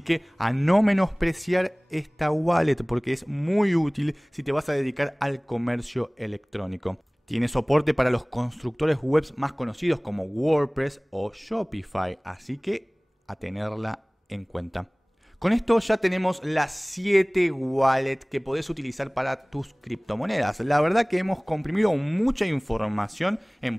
que a no menospreciar esta wallet porque es muy útil si te vas a dedicar al comercio electrónico. Tiene soporte para los constructores web más conocidos como WordPress o Shopify, así que a tenerla en cuenta. Con esto ya tenemos las 7 wallets que podés utilizar para tus criptomonedas. La verdad que hemos comprimido mucha información en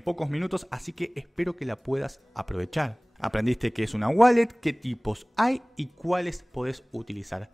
pocos minutos, así que espero que la puedas aprovechar. Aprendiste qué es una wallet, qué tipos hay y cuáles podés utilizar.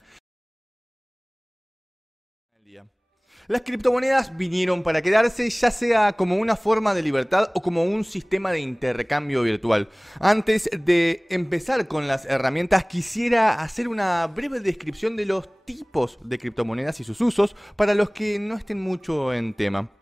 Las criptomonedas vinieron para quedarse ya sea como una forma de libertad o como un sistema de intercambio virtual. Antes de empezar con las herramientas quisiera hacer una breve descripción de los tipos de criptomonedas y sus usos para los que no estén mucho en tema.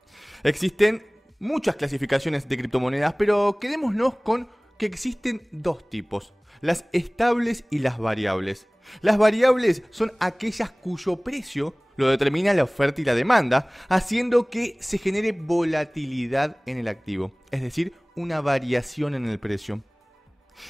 Existen muchas clasificaciones de criptomonedas, pero quedémonos con que existen dos tipos, las estables y las variables. Las variables son aquellas cuyo precio lo determina la oferta y la demanda, haciendo que se genere volatilidad en el activo, es decir, una variación en el precio.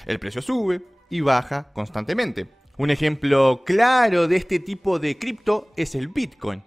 El precio sube y baja constantemente. Un ejemplo claro de este tipo de cripto es el Bitcoin.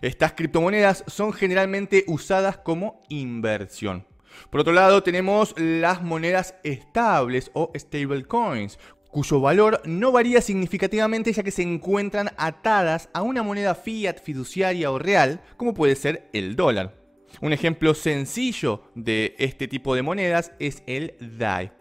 Estas criptomonedas son generalmente usadas como inversión. Por otro lado, tenemos las monedas estables o stablecoins, cuyo valor no varía significativamente ya que se encuentran atadas a una moneda fiat fiduciaria o real, como puede ser el dólar. Un ejemplo sencillo de este tipo de monedas es el DAI.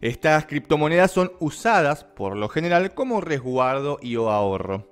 Estas criptomonedas son usadas por lo general como resguardo y o ahorro.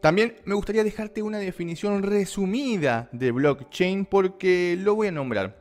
También me gustaría dejarte una definición resumida de blockchain porque lo voy a nombrar.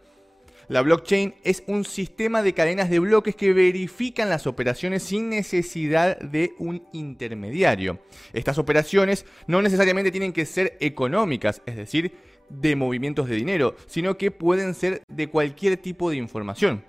La blockchain es un sistema de cadenas de bloques que verifican las operaciones sin necesidad de un intermediario. Estas operaciones no necesariamente tienen que ser económicas, es decir, de movimientos de dinero, sino que pueden ser de cualquier tipo de información.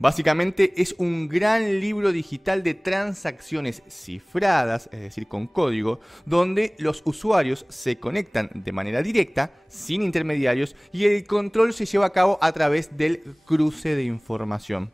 Básicamente es un gran libro digital de transacciones cifradas, es decir, con código, donde los usuarios se conectan de manera directa, sin intermediarios, y el control se lleva a cabo a través del cruce de información.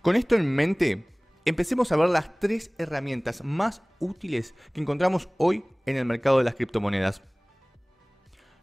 Con esto en mente, empecemos a ver las tres herramientas más útiles que encontramos hoy en el mercado de las criptomonedas.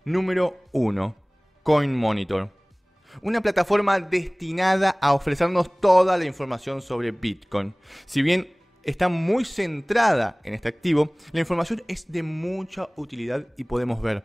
Número 1. Coin Monitor una plataforma destinada a ofrecernos toda la información sobre Bitcoin. Si bien está muy centrada en este activo, la información es de mucha utilidad y podemos ver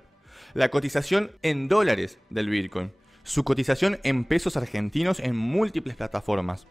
la cotización en dólares del Bitcoin, su cotización en pesos argentinos en múltiples plataformas,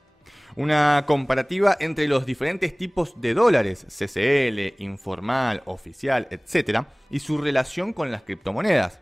una comparativa entre los diferentes tipos de dólares, CCL, informal, oficial, etc., y su relación con las criptomonedas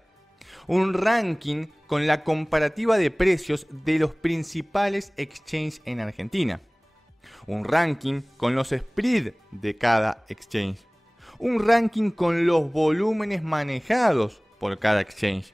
un ranking con la comparativa de precios de los principales exchanges en Argentina. un ranking con los spread de cada exchange, un ranking con los volúmenes manejados por cada exchange,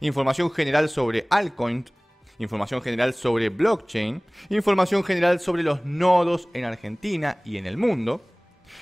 información general sobre altcoins, información general sobre blockchain, información general sobre los nodos en Argentina y en el mundo,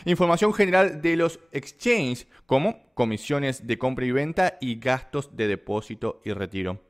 información general de los exchanges como comisiones de compra y venta y gastos de depósito y retiro.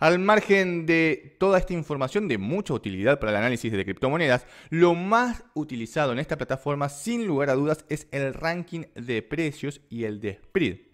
Al margen de toda esta información de mucha utilidad para el análisis de criptomonedas, lo más utilizado en esta plataforma sin lugar a dudas es el ranking de precios y el de spread.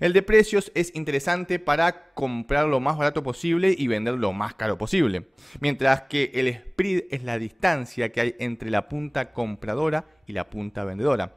El de precios es interesante para comprar lo más barato posible y vender lo más caro posible, mientras que el spread es la distancia que hay entre la punta compradora y la punta vendedora.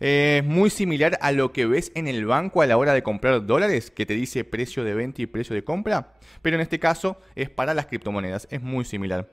Es muy similar a lo que ves en el banco a la hora de comprar dólares, que te dice precio de venta y precio de compra, pero en este caso es para las criptomonedas, es muy similar.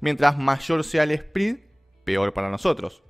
Mientras mayor sea el spread, peor para nosotros.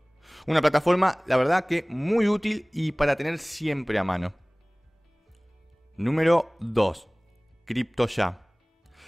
Una plataforma, la verdad que muy útil y para tener siempre a mano. Número 2. CryptoYa.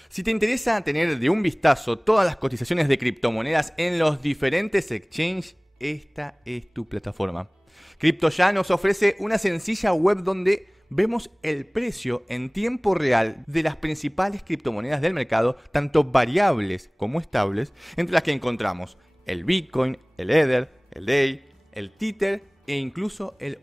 Si te interesa tener de un vistazo todas las cotizaciones de criptomonedas en los diferentes exchanges, esta es tu plataforma. CryptoYa nos ofrece una sencilla web donde vemos el precio en tiempo real de las principales criptomonedas del mercado, tanto variables como estables, entre las que encontramos el Bitcoin, el Ether, el DAI, el Tether e incluso el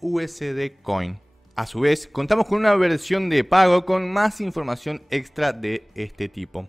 USD Coin. A su vez, contamos con una versión de pago con más información extra de este tipo.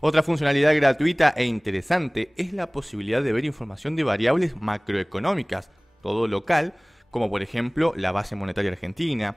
Otra funcionalidad gratuita e interesante es la posibilidad de ver información de variables macroeconómicas, todo local, como por ejemplo la base monetaria argentina,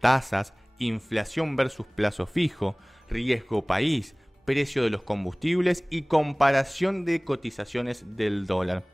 tasas, inflación versus plazo fijo, riesgo país, precio de los combustibles y comparación de cotizaciones del dólar.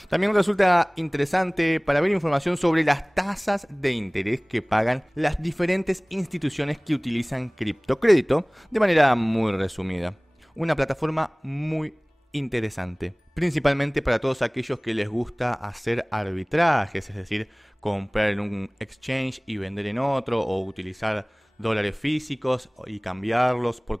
También resulta interesante para ver información sobre las tasas de interés que pagan las diferentes instituciones que utilizan criptocrédito de manera muy resumida. Una plataforma muy interesante, principalmente para todos aquellos que les gusta hacer arbitrajes, es decir, comprar en un exchange y vender en otro o utilizar dólares físicos y cambiarlos por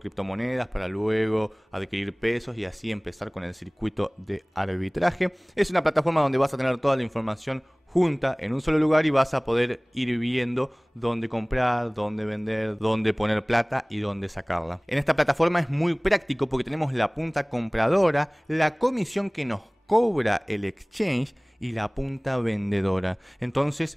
criptomonedas para luego adquirir pesos y así empezar con el circuito de arbitraje. Es una plataforma donde vas a tener toda la información junta en un solo lugar y vas a poder ir viendo dónde comprar, dónde vender, dónde poner plata y dónde sacarla. En esta plataforma es muy práctico porque tenemos la punta compradora, la comisión que nos cobra el exchange y la punta vendedora. Entonces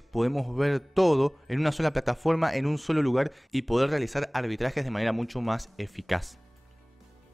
podemos ver todo en una sola plataforma, en un solo lugar y poder realizar arbitrajes de manera mucho más eficaz.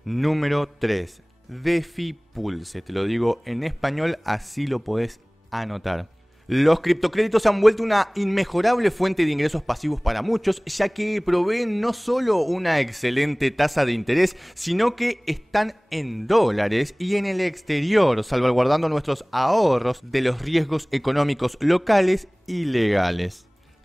Número 3. DeFi Pulse. Te lo digo en español, así lo podés anotar. Los criptocréditos han vuelto una inmejorable fuente de ingresos pasivos para muchos, ya que proveen no solo una excelente tasa de interés, sino que están en dólares y en el exterior, salvaguardando nuestros ahorros de los riesgos económicos locales y legales.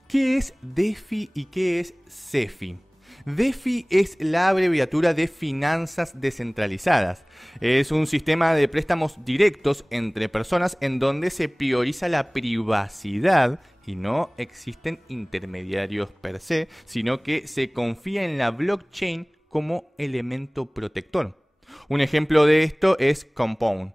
¿Qué es DeFi y qué es CeFi? DeFi es la abreviatura de finanzas descentralizadas. Es un sistema de préstamos directos entre personas en donde se prioriza la privacidad y no existen intermediarios per se, sino que se confía en la blockchain como elemento protector. Un ejemplo de esto es Compound.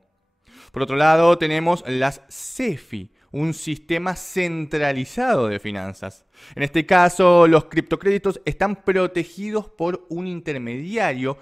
Por otro lado, tenemos las CeFi, un sistema centralizado de finanzas. En este caso, los criptocréditos están protegidos por un intermediario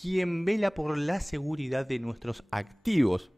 quien vela por la seguridad de nuestros activos.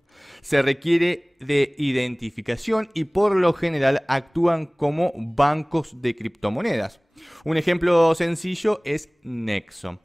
Se requiere de identificación y por lo general actúan como bancos de criptomonedas. Un ejemplo sencillo es Nexo.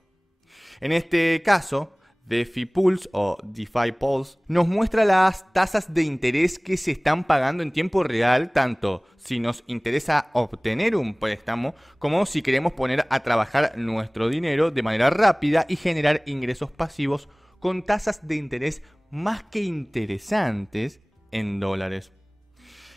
En este caso, DeFi Pulse o DeFi Pulse nos muestra las tasas de interés que se están pagando en tiempo real, tanto si nos interesa obtener un préstamo como si queremos poner a trabajar nuestro dinero de manera rápida y generar ingresos pasivos con tasas de interés más que interesantes en dólares.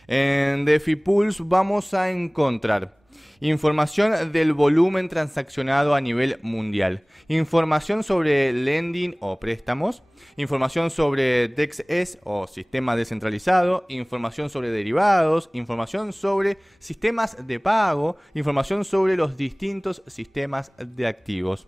En DeFi Pulse vamos a encontrar Información del volumen transaccionado a nivel mundial. Información sobre lending o préstamos. Información sobre DEXS o sistema descentralizado. Información sobre derivados. Información sobre sistemas de pago. Información sobre los distintos sistemas de activos.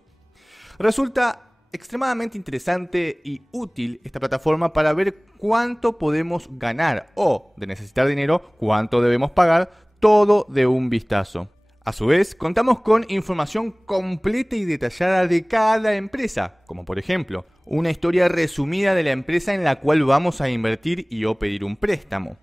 Resulta extremadamente interesante y útil esta plataforma para ver cuánto podemos ganar o, de necesitar dinero, cuánto debemos pagar, todo de un vistazo. A su vez, contamos con información completa y detallada de cada empresa, como por ejemplo, una historia resumida de la empresa en la cual vamos a invertir y o pedir un préstamo,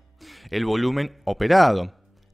el volumen operado,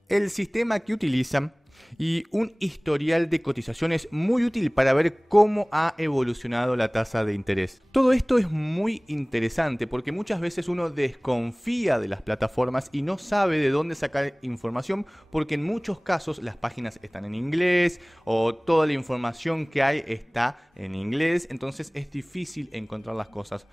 el sistema que utilizan y un historial de cotizaciones muy útil para ver cómo ha evolucionado la tasa de interés. Todo esto es muy interesante porque muchas veces uno desconfía de las plataformas y no sabe de dónde sacar información porque en muchos casos las páginas están en inglés o toda la información que hay está en inglés, entonces es difícil encontrar las cosas.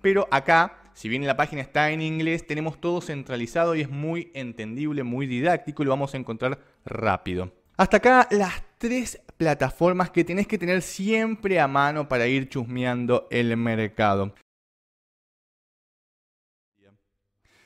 Pero acá, si bien la página está en inglés, tenemos todo centralizado y es muy entendible, muy didáctico y lo vamos a encontrar rápido. Hasta acá las tres plataformas que tenés que tener siempre a mano para ir chusmeando el mercado.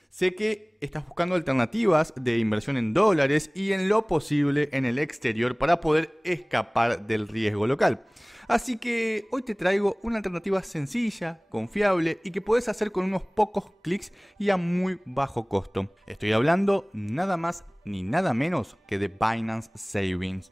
Sé que estás buscando alternativas de inversión en dólares y en lo posible en el exterior para poder escapar del riesgo local. Así que hoy te traigo una alternativa sencilla, confiable y que puedes hacer con unos pocos clics y a muy bajo costo. Estoy hablando nada más ni nada menos que de Binance Savings.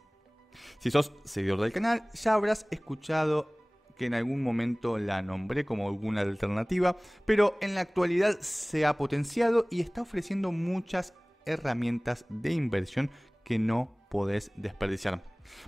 Si sos seguidor del canal, ya habrás escuchado que en algún momento la nombré como alguna alternativa, pero en la actualidad se ha potenciado y está ofreciendo muchas herramientas de inversión que no podés desperdiciar.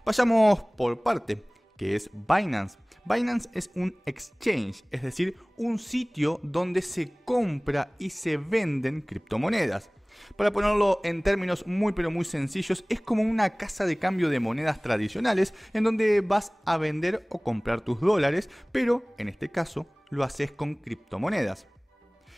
Vayamos por parte que es Binance. Binance es un exchange, es decir, un sitio donde se compra y se venden criptomonedas. Para ponerlo en términos muy pero muy sencillos, es como una casa de cambio de monedas tradicionales en donde vas a vender o comprar tus dólares, pero en este caso lo haces con criptomonedas.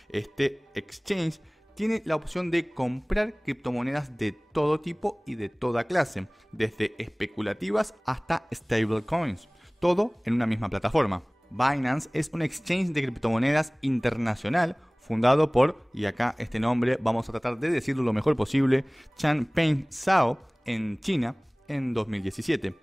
Este exchange tiene la opción de comprar criptomonedas de todo tipo y de toda clase, desde especulativas hasta stablecoins, todo en una misma plataforma. Binance es un exchange de criptomonedas internacional fundado por, y acá este nombre vamos a tratar de decirlo lo mejor posible, Changpeng Zhao en China en 2017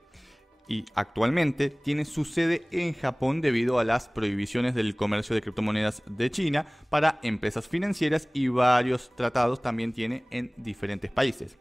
y actualmente tiene su sede en Japón debido a las prohibiciones del comercio de criptomonedas de China para empresas financieras y varios tratados también tiene en diferentes países.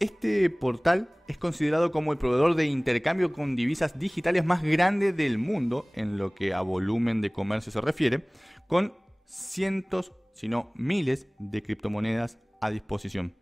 Este portal es considerado como el proveedor de intercambio con divisas digitales más grande del mundo en lo que a volumen de comercio se refiere, con cientos, si no miles de criptomonedas a disposición.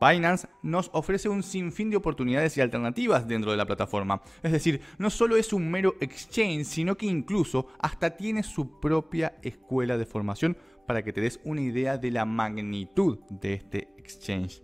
Binance nos ofrece un sinfín de oportunidades y alternativas dentro de la plataforma. Es decir, no solo es un mero exchange, sino que incluso hasta tiene su propia escuela de formación para que te des una idea de la magnitud de este exchange.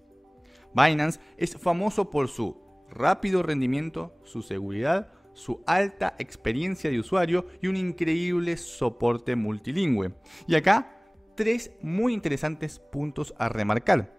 Binance es famoso por su rápido rendimiento, su seguridad, su alta experiencia de usuario y un increíble soporte multilingüe. Y acá, tres muy interesantes puntos a remarcar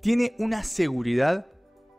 tiene una seguridad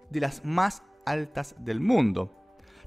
de las más altas del mundo,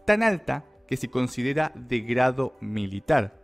tan alta que se considera de grado militar.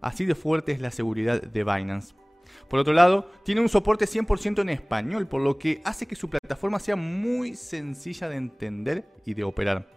Así de fuerte es la seguridad de Binance. Por otro lado, tiene un soporte 100% en español, por lo que hace que su plataforma sea muy sencilla de entender y de operar.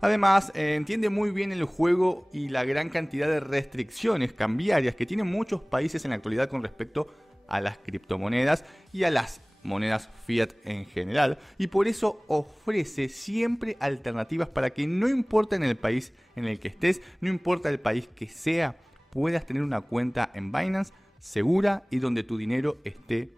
Además, eh, entiende muy bien el juego y la gran cantidad de restricciones cambiarias que tienen muchos países en la actualidad con respecto a las criptomonedas y a las monedas fiat en general, y por eso ofrece siempre alternativas para que no importa en el país en el que estés, no importa el país que sea, puedas tener una cuenta en Binance segura y donde tu dinero esté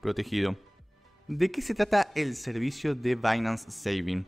protegido. ¿De qué se trata el servicio de Binance Saving?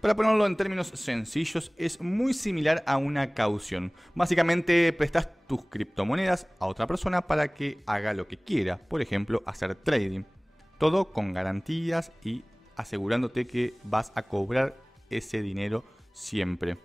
Para ponerlo en términos sencillos, es muy similar a una caución. Básicamente prestas tus criptomonedas a otra persona para que haga lo que quiera, por ejemplo, hacer trading. Todo con garantías y asegurándote que vas a cobrar ese dinero siempre.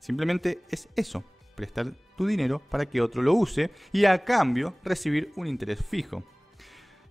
Simplemente es eso, prestar tu dinero para que otro lo use y a cambio recibir un interés fijo.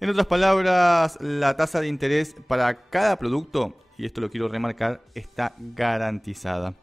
En otras palabras, la tasa de interés para cada producto, y esto lo quiero remarcar, está garantizada.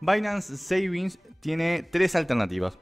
Binance Savings tiene tres alternativas.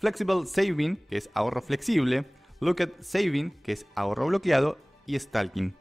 Flexible Saving, que es ahorro flexible, Look at Saving, que es ahorro bloqueado, y Stalking.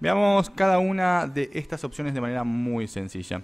Veamos cada una de estas opciones de manera muy sencilla.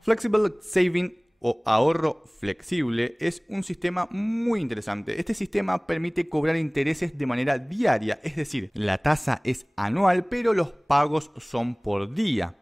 Flexible Saving o ahorro flexible es un sistema muy interesante. Este sistema permite cobrar intereses de manera diaria, es decir, la tasa es anual, pero los pagos son por día.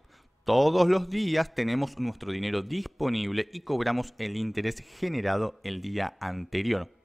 Todos los días tenemos nuestro dinero disponible y cobramos el interés generado el día anterior.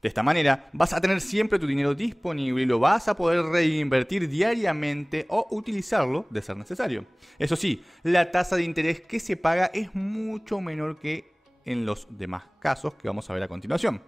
De esta manera vas a tener siempre tu dinero disponible y lo vas a poder reinvertir diariamente o utilizarlo de ser necesario. Eso sí, la tasa de interés que se paga es mucho menor que en los demás casos que vamos a ver a continuación.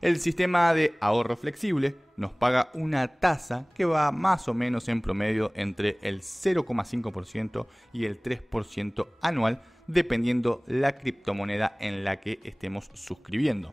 El sistema de ahorro flexible nos paga una tasa que va más o menos en promedio entre el 0,5% y el 3% anual, dependiendo la criptomoneda en la que estemos suscribiendo.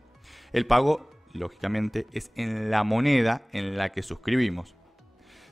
El pago lógicamente, es en la moneda en la que suscribimos.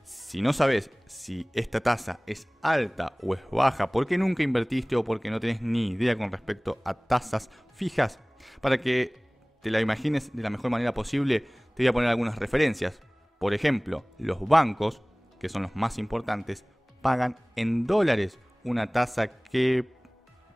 Si no sabes si esta tasa es alta o es baja, porque nunca invertiste o porque no tenés ni idea con respecto a tasas fijas, para que te la imagines de la mejor manera posible, te voy a poner algunas referencias. Por ejemplo, los bancos, que son los más importantes, pagan en dólares una tasa que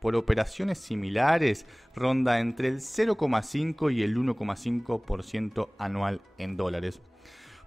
por operaciones similares ronda entre el 0,5 y el 1,5% anual en dólares.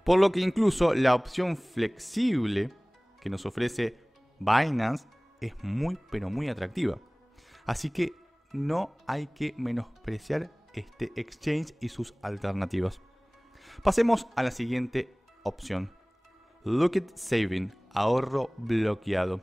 Por lo que incluso la opción flexible que nos ofrece Binance es muy pero muy atractiva. Así que no hay que menospreciar este exchange y sus alternativas. Pasemos a la siguiente opción. Look at Saving, ahorro bloqueado.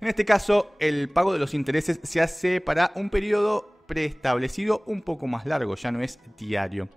En este caso, el pago de los intereses se hace para un periodo preestablecido un poco más largo, ya no es diario.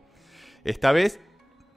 Esta vez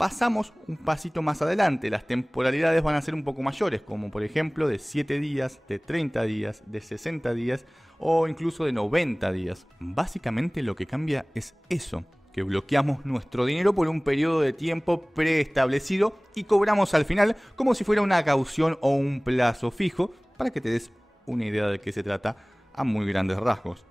pasamos un pasito más adelante, las temporalidades van a ser un poco mayores, como por ejemplo de 7 días, de 30 días, de 60 días o incluso de 90 días. Básicamente lo que cambia es eso, que bloqueamos nuestro dinero por un periodo de tiempo preestablecido y cobramos al final como si fuera una caución o un plazo fijo para que te des una idea de qué se trata a muy grandes rasgos.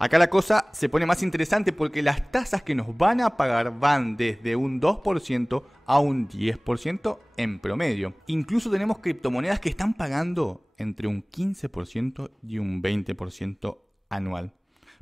Acá la cosa se pone más interesante porque las tasas que nos van a pagar van desde un 2% a un 10% en promedio. Incluso tenemos criptomonedas que están pagando entre un 15% y un 20% anual.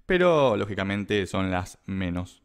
Pero lógicamente son las menos.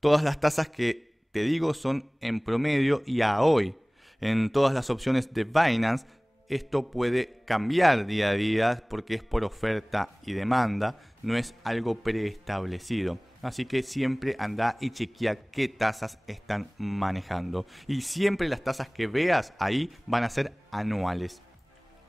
Todas las tasas que te digo son en promedio y a hoy. En todas las opciones de Binance esto puede cambiar día a día porque es por oferta y demanda, no es algo preestablecido. Así que siempre anda y chequea qué tasas están manejando. Y siempre las tasas que veas ahí van a ser anuales.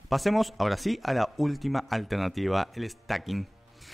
Pasemos ahora sí a la última alternativa, el stacking.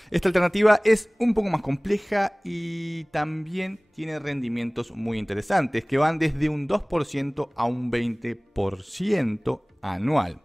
Esta alternativa es un poco más compleja y también tiene rendimientos muy interesantes que van desde un 2% a un 20% anual.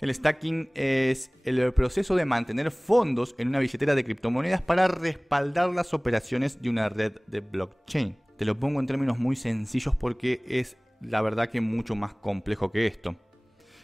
El stacking es el proceso de mantener fondos en una billetera de criptomonedas para respaldar las operaciones de una red de blockchain. Te lo pongo en términos muy sencillos porque es la verdad que mucho más complejo que esto.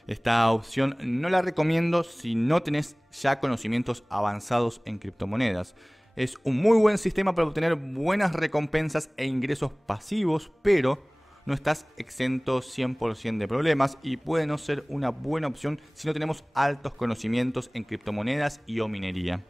Esta opción no la recomiendo si no tenés ya conocimientos avanzados en criptomonedas. Es un muy buen sistema para obtener buenas recompensas e ingresos pasivos, pero no estás exento 100% de problemas y puede no ser una buena opción si no tenemos altos conocimientos en criptomonedas y o minería.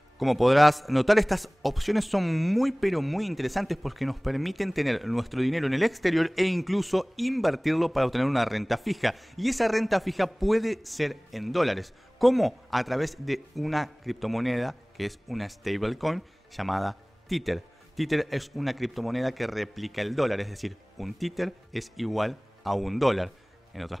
Como podrás notar, estas opciones son muy pero muy interesantes porque nos permiten tener nuestro dinero en el exterior e incluso invertirlo para obtener una renta fija. Y esa renta fija puede ser en dólares. como A través de una criptomoneda que es una stablecoin llamada Tether. Tether es una criptomoneda que replica el dólar, es decir, un Tether es igual a un dólar. En otras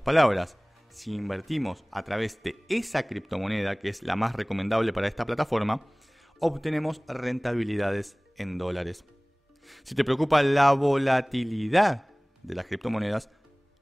palabras, si invertimos a través de esa criptomoneda, que es la más recomendable para esta plataforma, obtenemos rentabilidades en dólares. Si te preocupa la volatilidad de las criptomonedas,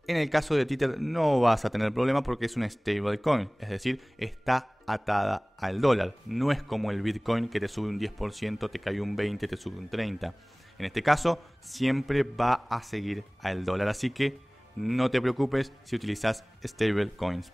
en el caso de Tether no vas a tener problema porque es una stablecoin, es decir, está atada al dólar. No es como el Bitcoin que te sube un 10%, te cae un 20%, te sube un 30%. En este caso, siempre va a seguir al dólar. Así que no te preocupes si utilizas stablecoins.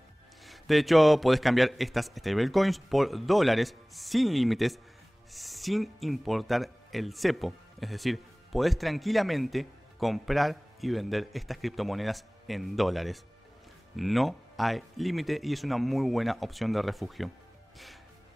De hecho, puedes cambiar estas stablecoins por dólares sin límites, sin importar el cepo. Es decir, puedes tranquilamente comprar y vender estas criptomonedas en dólares. No hay límite y es una muy buena opción de refugio.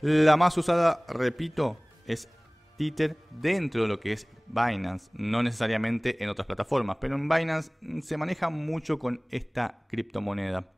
La más usada, repito, es Tether dentro de lo que es Binance, no necesariamente en otras plataformas, pero en Binance se maneja mucho con esta criptomoneda.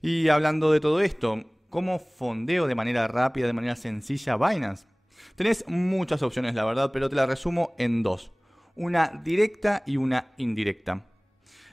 Y hablando de todo esto, ¿cómo fondeo de manera rápida, de manera sencilla Binance? Tenés muchas opciones, la verdad, pero te la resumo en dos. Una directa y una indirecta.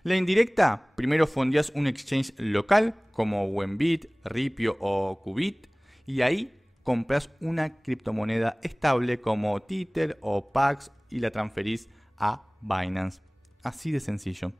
La indirecta, primero fondeas un exchange local como Wenbit, Ripio o Qubit y ahí compras una criptomoneda estable como Tether o Pax y la transferís a Binance. Así de sencillo.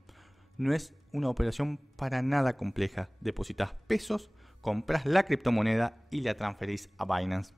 No es una operación para nada compleja. Depositas pesos, compras la criptomoneda y la transferís a Binance.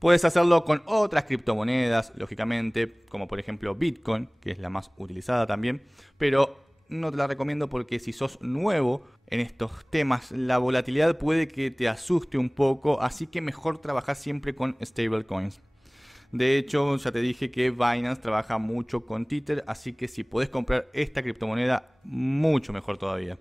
Puedes hacerlo con otras criptomonedas, lógicamente, como por ejemplo Bitcoin, que es la más utilizada también, pero no te la recomiendo porque si sos nuevo en estos temas, la volatilidad puede que te asuste un poco, así que mejor trabajar siempre con stablecoins. De hecho, ya te dije que Binance trabaja mucho con Tether, así que si podés comprar esta criptomoneda, mucho mejor todavía.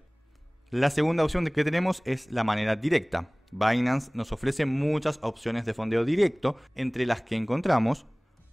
La segunda opción que tenemos es la manera directa. Binance nos ofrece muchas opciones de fondeo directo, entre las que encontramos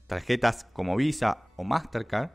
tarjetas como Visa o Mastercard,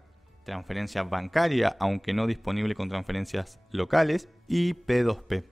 transferencia bancaria, aunque no disponible con transferencias locales, y P2P.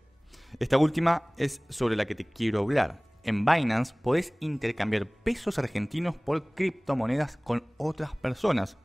Esta última es sobre la que te quiero hablar. En Binance podés intercambiar pesos argentinos por criptomonedas con otras personas.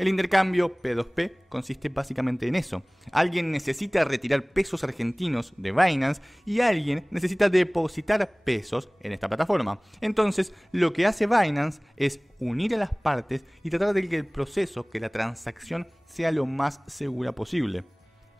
El intercambio P2P consiste básicamente en eso. Alguien necesita retirar pesos argentinos de Binance y alguien necesita depositar pesos en esta plataforma. Entonces, lo que hace Binance es unir a las partes y tratar de que el proceso, que la transacción sea lo más segura posible.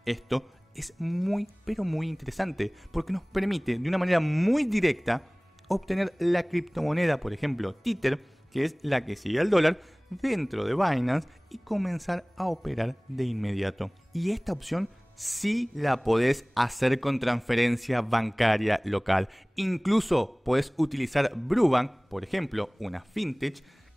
Esto es muy, pero muy interesante porque nos permite de una manera muy directa obtener la criptomoneda, por ejemplo, Tether, que es la que sigue al dólar, dentro de Binance y comenzar a operar de inmediato. Y esta opción sí la podés hacer con transferencia bancaria local. Incluso podés utilizar Brubank, por ejemplo, una fintech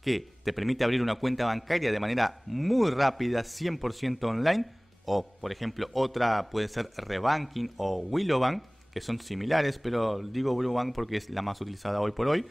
que te permite abrir una cuenta bancaria de manera muy rápida, 100% online. O, por ejemplo, otra puede ser Rebanking o Willowbank, que son similares, pero digo Brubank porque es la más utilizada hoy por hoy.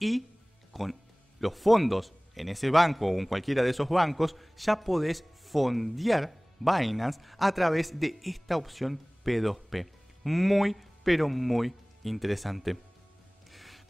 Y con los fondos en ese banco o en cualquiera de esos bancos, ya podés fondear Binance a través de esta opción P2P. Muy, pero muy interesante.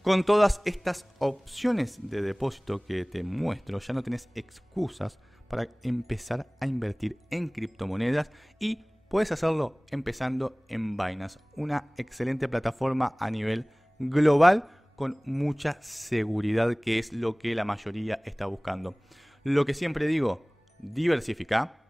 Con todas estas opciones de depósito que te muestro, ya no tenés excusas para empezar a invertir en criptomonedas y puedes hacerlo empezando en Binance, una excelente plataforma a nivel global con mucha seguridad, que es lo que la mayoría está buscando. Lo que siempre digo, diversifica,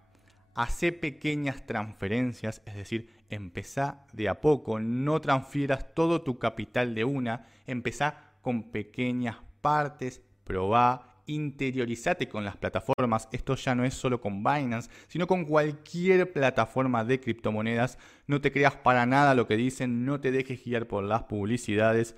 hace pequeñas transferencias, es decir, empezá de a poco, no transfieras todo tu capital de una, empezá con pequeñas partes, probá, interiorizate con las plataformas. Esto ya no es solo con Binance, sino con cualquier plataforma de criptomonedas. No te creas para nada lo que dicen, no te dejes guiar por las publicidades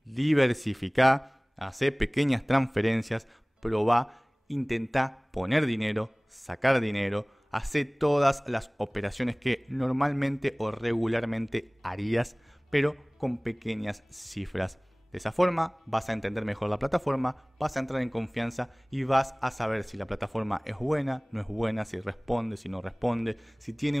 diversificar, hacer pequeñas transferencias, probá, intenta poner dinero, sacar dinero, hacer todas las operaciones que normalmente o regularmente harías, pero con pequeñas cifras. De esa forma vas a entender mejor la plataforma, vas a entrar en confianza y vas a saber si la plataforma es buena, no es buena, si responde, si no responde, si tiene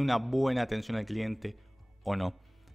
una buena atención al cliente o no.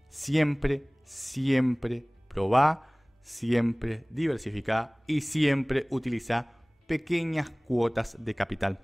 Siempre, siempre probá siempre diversifica y siempre utiliza pequeñas cuotas de capital.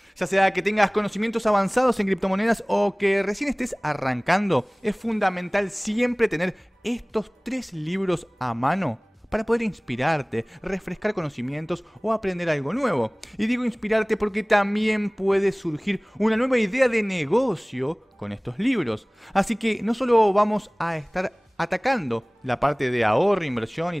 Ya sea que tengas conocimientos avanzados en criptomonedas o que recién estés arrancando, es fundamental siempre tener estos tres libros a mano para poder inspirarte, refrescar conocimientos o aprender algo nuevo. Y digo inspirarte porque también puede surgir una nueva idea de negocio con estos libros. Así que no solo vamos a estar atacando la parte de ahorro, inversión y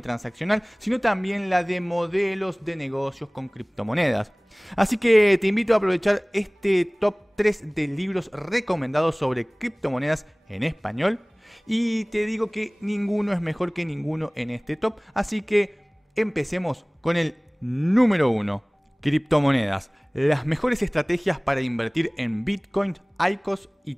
transaccional, sino también la de modelos de negocios con criptomonedas. Así que te invito a aprovechar este top 3 de libros recomendados sobre criptomonedas en español y te digo que ninguno es mejor que ninguno en este top. Así que empecemos con el número uno. Criptomonedas. Las mejores estrategias para invertir en Bitcoin, ICOs y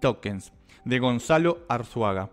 tokens. De Gonzalo Arzuaga.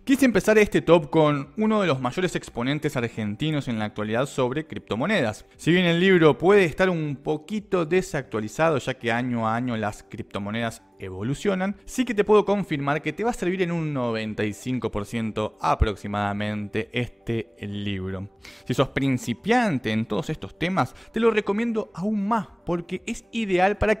Quise empezar este top con uno de los mayores exponentes argentinos en la actualidad sobre criptomonedas. Si bien el libro puede estar un poquito desactualizado ya que año a año las criptomonedas evolucionan, sí que te puedo confirmar que te va a servir en un 95% aproximadamente este libro. Si sos principiante en todos estos temas, te lo recomiendo aún más porque es ideal para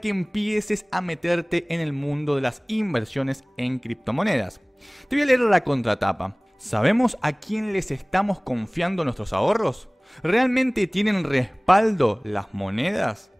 que empieces a meterte en el mundo de las inversiones en criptomonedas. Te voy a leer la contratapa. ¿Sabemos a quién les estamos confiando nuestros ahorros? ¿Realmente tienen respaldo las monedas?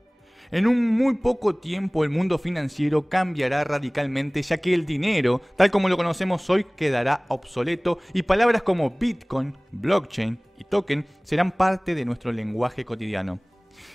En un muy poco tiempo el mundo financiero cambiará radicalmente ya que el dinero, tal como lo conocemos hoy, quedará obsoleto y palabras como Bitcoin, blockchain y token serán parte de nuestro lenguaje cotidiano.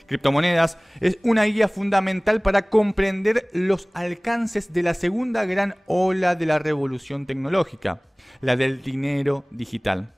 Criptomonedas es una guía fundamental para comprender los alcances de la segunda gran ola de la revolución tecnológica, la del dinero digital.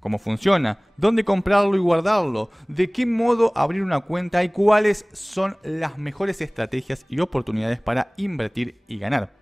Cómo funciona, dónde comprarlo y guardarlo, de qué modo abrir una cuenta y cuáles son las mejores estrategias y oportunidades para invertir y ganar.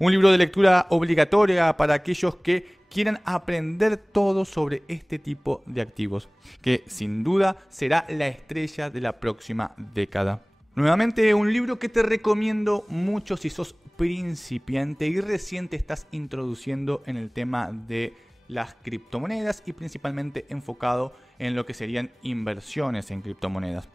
Un libro de lectura obligatoria para aquellos que quieran aprender todo sobre este tipo de activos, que sin duda será la estrella de la próxima década. Nuevamente un libro que te recomiendo mucho si sos principiante y recién te estás introduciendo en el tema de las criptomonedas y principalmente enfocado en lo que serían inversiones en criptomonedas.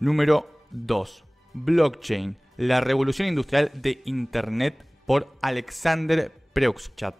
Número 2. Blockchain, la revolución industrial de Internet por Alexander Preuxchat.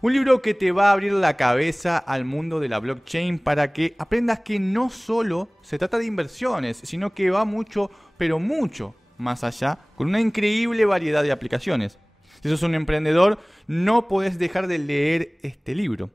Un libro que te va a abrir la cabeza al mundo de la blockchain para que aprendas que no solo se trata de inversiones, sino que va mucho, pero mucho más allá, con una increíble variedad de aplicaciones. Si sos un emprendedor, no podés dejar de leer este libro.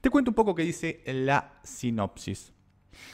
Te cuento un poco qué dice la sinopsis.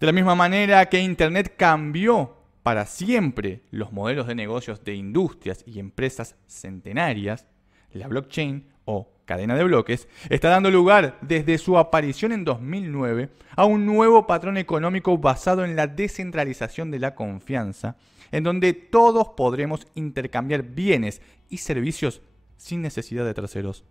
De la misma manera que Internet cambió para siempre los modelos de negocios de industrias y empresas centenarias, la blockchain o cadena de bloques está dando lugar desde su aparición en 2009 a un nuevo patrón económico basado en la descentralización de la confianza, en donde todos podremos intercambiar bienes y servicios sin necesidad de terceros.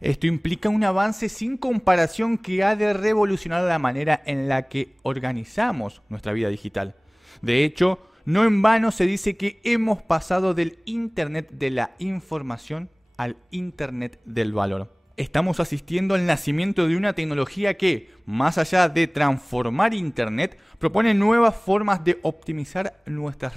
Esto implica un avance sin comparación que ha de revolucionar la manera en la que organizamos nuestra vida digital. De hecho, no en vano se dice que hemos pasado del Internet de la información al Internet del valor. Estamos asistiendo al nacimiento de una tecnología que, más allá de transformar Internet, propone nuevas formas de optimizar nuestras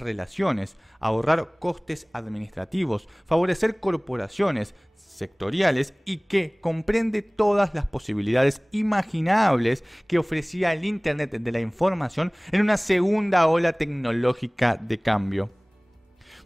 relaciones, ahorrar costes administrativos, favorecer corporaciones sectoriales y que comprende todas las posibilidades imaginables que ofrecía el Internet de la información en una segunda ola tecnológica de cambio.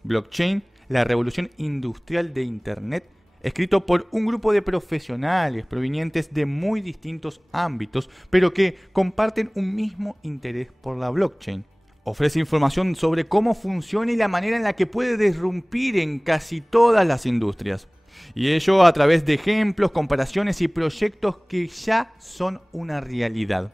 Blockchain la revolución industrial de Internet, escrito por un grupo de profesionales provenientes de muy distintos ámbitos, pero que comparten un mismo interés por la blockchain. Ofrece información sobre cómo funciona y la manera en la que puede derrumpir en casi todas las industrias. Y ello a través de ejemplos, comparaciones y proyectos que ya son una realidad.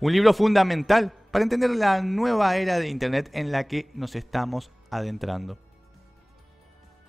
Un libro fundamental para entender la nueva era de Internet en la que nos estamos adentrando.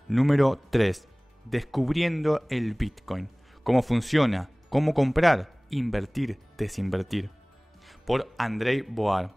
Número 3. Descubriendo el Bitcoin. Cómo funciona, cómo comprar, invertir, desinvertir. Por Andrei Boar.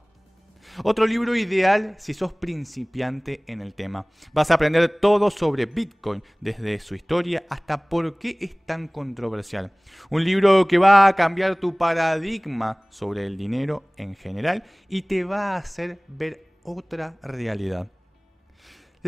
Otro libro ideal si sos principiante en el tema. Vas a aprender todo sobre Bitcoin, desde su historia hasta por qué es tan controversial. Un libro que va a cambiar tu paradigma sobre el dinero en general y te va a hacer ver otra realidad.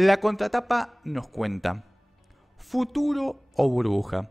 La contratapa nos cuenta, futuro o burbuja.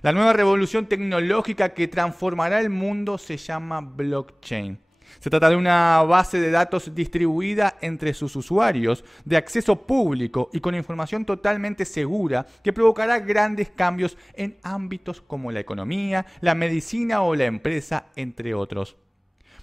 La nueva revolución tecnológica que transformará el mundo se llama blockchain. Se trata de una base de datos distribuida entre sus usuarios, de acceso público y con información totalmente segura que provocará grandes cambios en ámbitos como la economía, la medicina o la empresa, entre otros.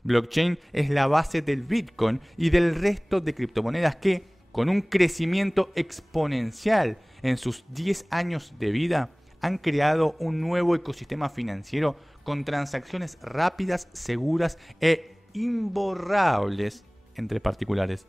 Blockchain es la base del Bitcoin y del resto de criptomonedas que, con un crecimiento exponencial en sus 10 años de vida, han creado un nuevo ecosistema financiero con transacciones rápidas, seguras e imborrables entre particulares.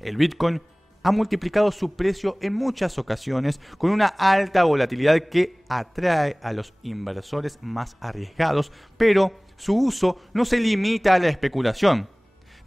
El Bitcoin ha multiplicado su precio en muchas ocasiones con una alta volatilidad que atrae a los inversores más arriesgados, pero su uso no se limita a la especulación.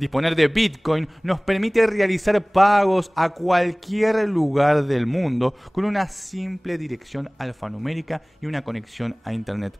Disponer de Bitcoin nos permite realizar pagos a cualquier lugar del mundo con una simple dirección alfanumérica y una conexión a Internet.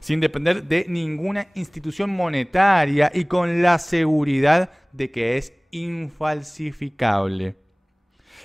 Sin depender de ninguna institución monetaria y con la seguridad de que es infalsificable.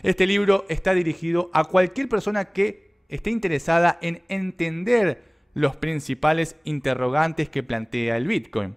Este libro está dirigido a cualquier persona que esté interesada en entender los principales interrogantes que plantea el Bitcoin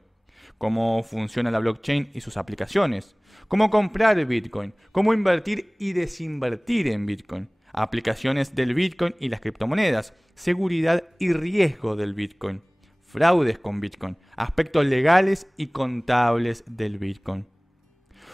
cómo funciona la blockchain y sus aplicaciones, cómo comprar Bitcoin, cómo invertir y desinvertir en Bitcoin, aplicaciones del Bitcoin y las criptomonedas, seguridad y riesgo del Bitcoin, fraudes con Bitcoin, aspectos legales y contables del Bitcoin.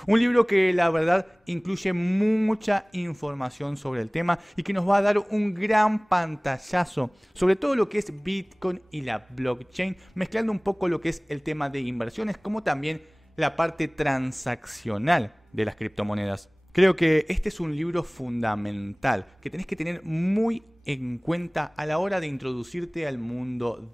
Un libro que la verdad incluye mucha información sobre el tema y que nos va a dar un gran pantallazo sobre todo lo que es Bitcoin y la blockchain, mezclando un poco lo que es el tema de inversiones como también la parte transaccional de las criptomonedas. Creo que este es un libro fundamental que tenés que tener muy en cuenta a la hora de introducirte al mundo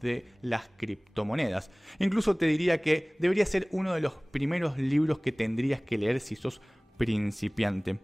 de las criptomonedas. Incluso te diría que debería ser uno de los primeros libros que tendrías que leer si sos principiante.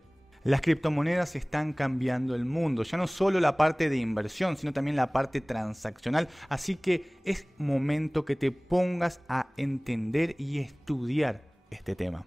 Las criptomonedas están cambiando el mundo, ya no solo la parte de inversión, sino también la parte transaccional, así que es momento que te pongas a entender y estudiar este tema.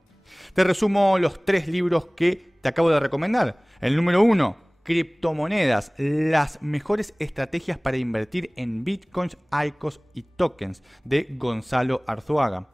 Te resumo los tres libros que te acabo de recomendar. El número uno, Criptomonedas, las mejores estrategias para invertir en bitcoins, ICOs y tokens, de Gonzalo Arzuaga.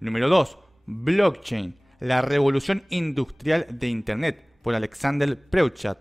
Número 2. Blockchain, la revolución industrial de Internet, por Alexander Preuchat.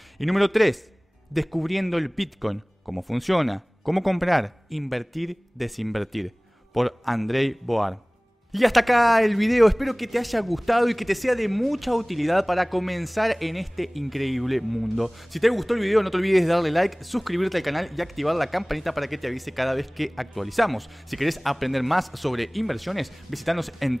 Y número 3. Descubriendo el Bitcoin, cómo funciona, cómo comprar, invertir, desinvertir, por Andrei Boar. Y hasta acá el video, espero que te haya gustado y que te sea de mucha utilidad para comenzar en este increíble mundo. Si te gustó el video no te olvides de darle like, suscribirte al canal y activar la campanita para que te avise cada vez que actualizamos. Si querés aprender más sobre inversiones, visítanos en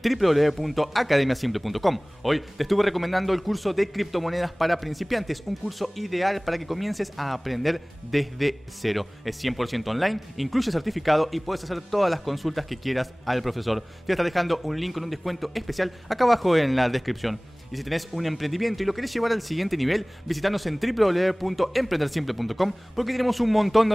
www.academiasimple.com. Hoy te estuve recomendando el curso de criptomonedas para principiantes, un curso ideal para que comiences a aprender desde cero. Es 100% online, incluye certificado y puedes hacer todas las consultas que quieras al profesor. Te está un link con un descuento especial acá abajo en la descripción. Y si tenés un emprendimiento y lo querés llevar al siguiente nivel, visitanos en www.emprendersimple.com porque tenemos un montón de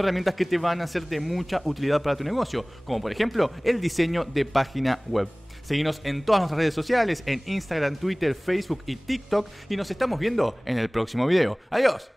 herramientas que te van a ser de mucha utilidad para tu negocio, como por ejemplo el diseño de página web. Seguinos en todas nuestras redes sociales, en Instagram, Twitter, Facebook y TikTok y nos estamos viendo en el próximo video. Adiós.